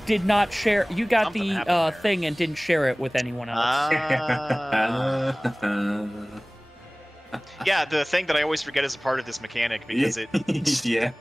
did not share. You got Something the uh, thing and didn't share it with anyone else. Ah. yeah, the thing that I always forget is a part of this mechanic because it. yeah.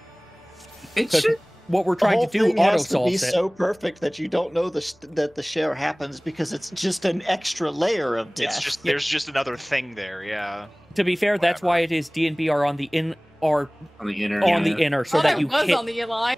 It should. What we're The trying whole to do thing auto has to be it. so perfect that you don't know the st- that the share happens because it's just an extra layer of death. It's just there's just another thing there. Yeah. To be fair, that's why it is D and B are on the in are On the inner. on yeah. the inner so oh, that I you was hit. on the line.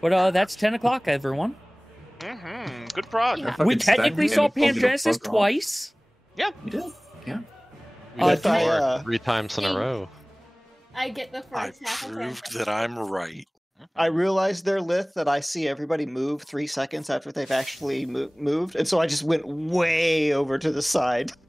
But uh, that's 10 o'clock, everyone. Mm-hmm. Good prog. Yeah. We technically saw Told you to Pangenesis fuck off. twice. You did? Yeah. We Uh, did if I, four. uh, Three times in a row. I get the I half of proved it. that I'm right. I realized their lith that I see everybody move three seconds after they've actually mo- moved, and so I just went way over to the side.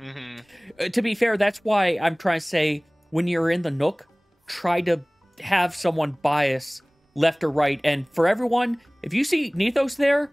Mm-hmm. Uh, to be fair, that's why I'm trying to say when you're in the nook, try to have someone bias left or right. And for everyone, if you see Nethos there,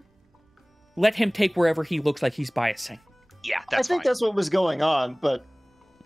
let him take wherever he looks like he's biasing. Yeah, that's I think fine. that's what was going on, but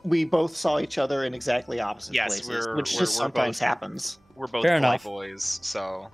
we both saw each other in exactly opposite Yes, places, we're- which we're- just we're sometimes both- happens. We're both Fair enough. boys, so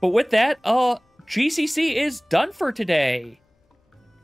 But with that, uh, GCC is done for today.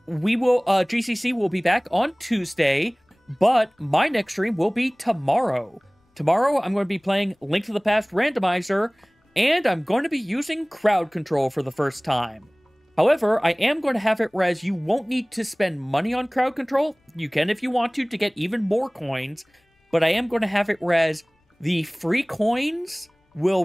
We will, uh, GCC will be back on Tuesday, but my next stream will be tomorrow. Tomorrow, I'm going to be playing Link to the Past Randomizer, and I'm going to be using crowd control for the first time. However, I am going to have it whereas you won't need to spend money on crowd control. You can if you want to to get even more coins, but I am going to have it whereas the free coins will,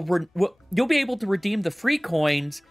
will you'll be able to redeem the free coins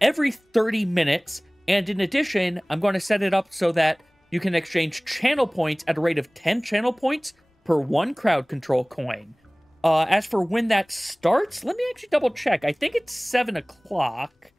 every 30 minutes. And in addition i'm going to set it up so that you can exchange channel points at a rate of 10 channel points per one crowd control coin. Uh, as for when that starts let me actually double check. I think it's 7 o'clock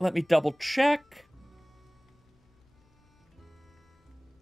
let me double check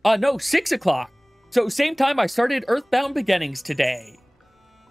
uh no 6 o'clock so same time i started earthbound beginnings today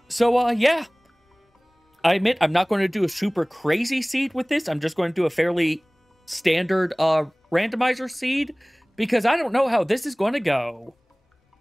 so uh yeah I admit I'm not going to do a super crazy seed with this. I'm just going to do a fairly standard uh randomizer seed because I don't know how this is going to go.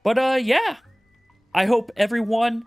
But uh yeah. I hope everyone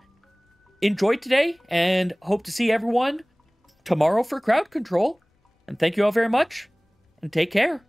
enjoyed today and hope to see everyone tomorrow for crowd control. And thank you all very much and take care.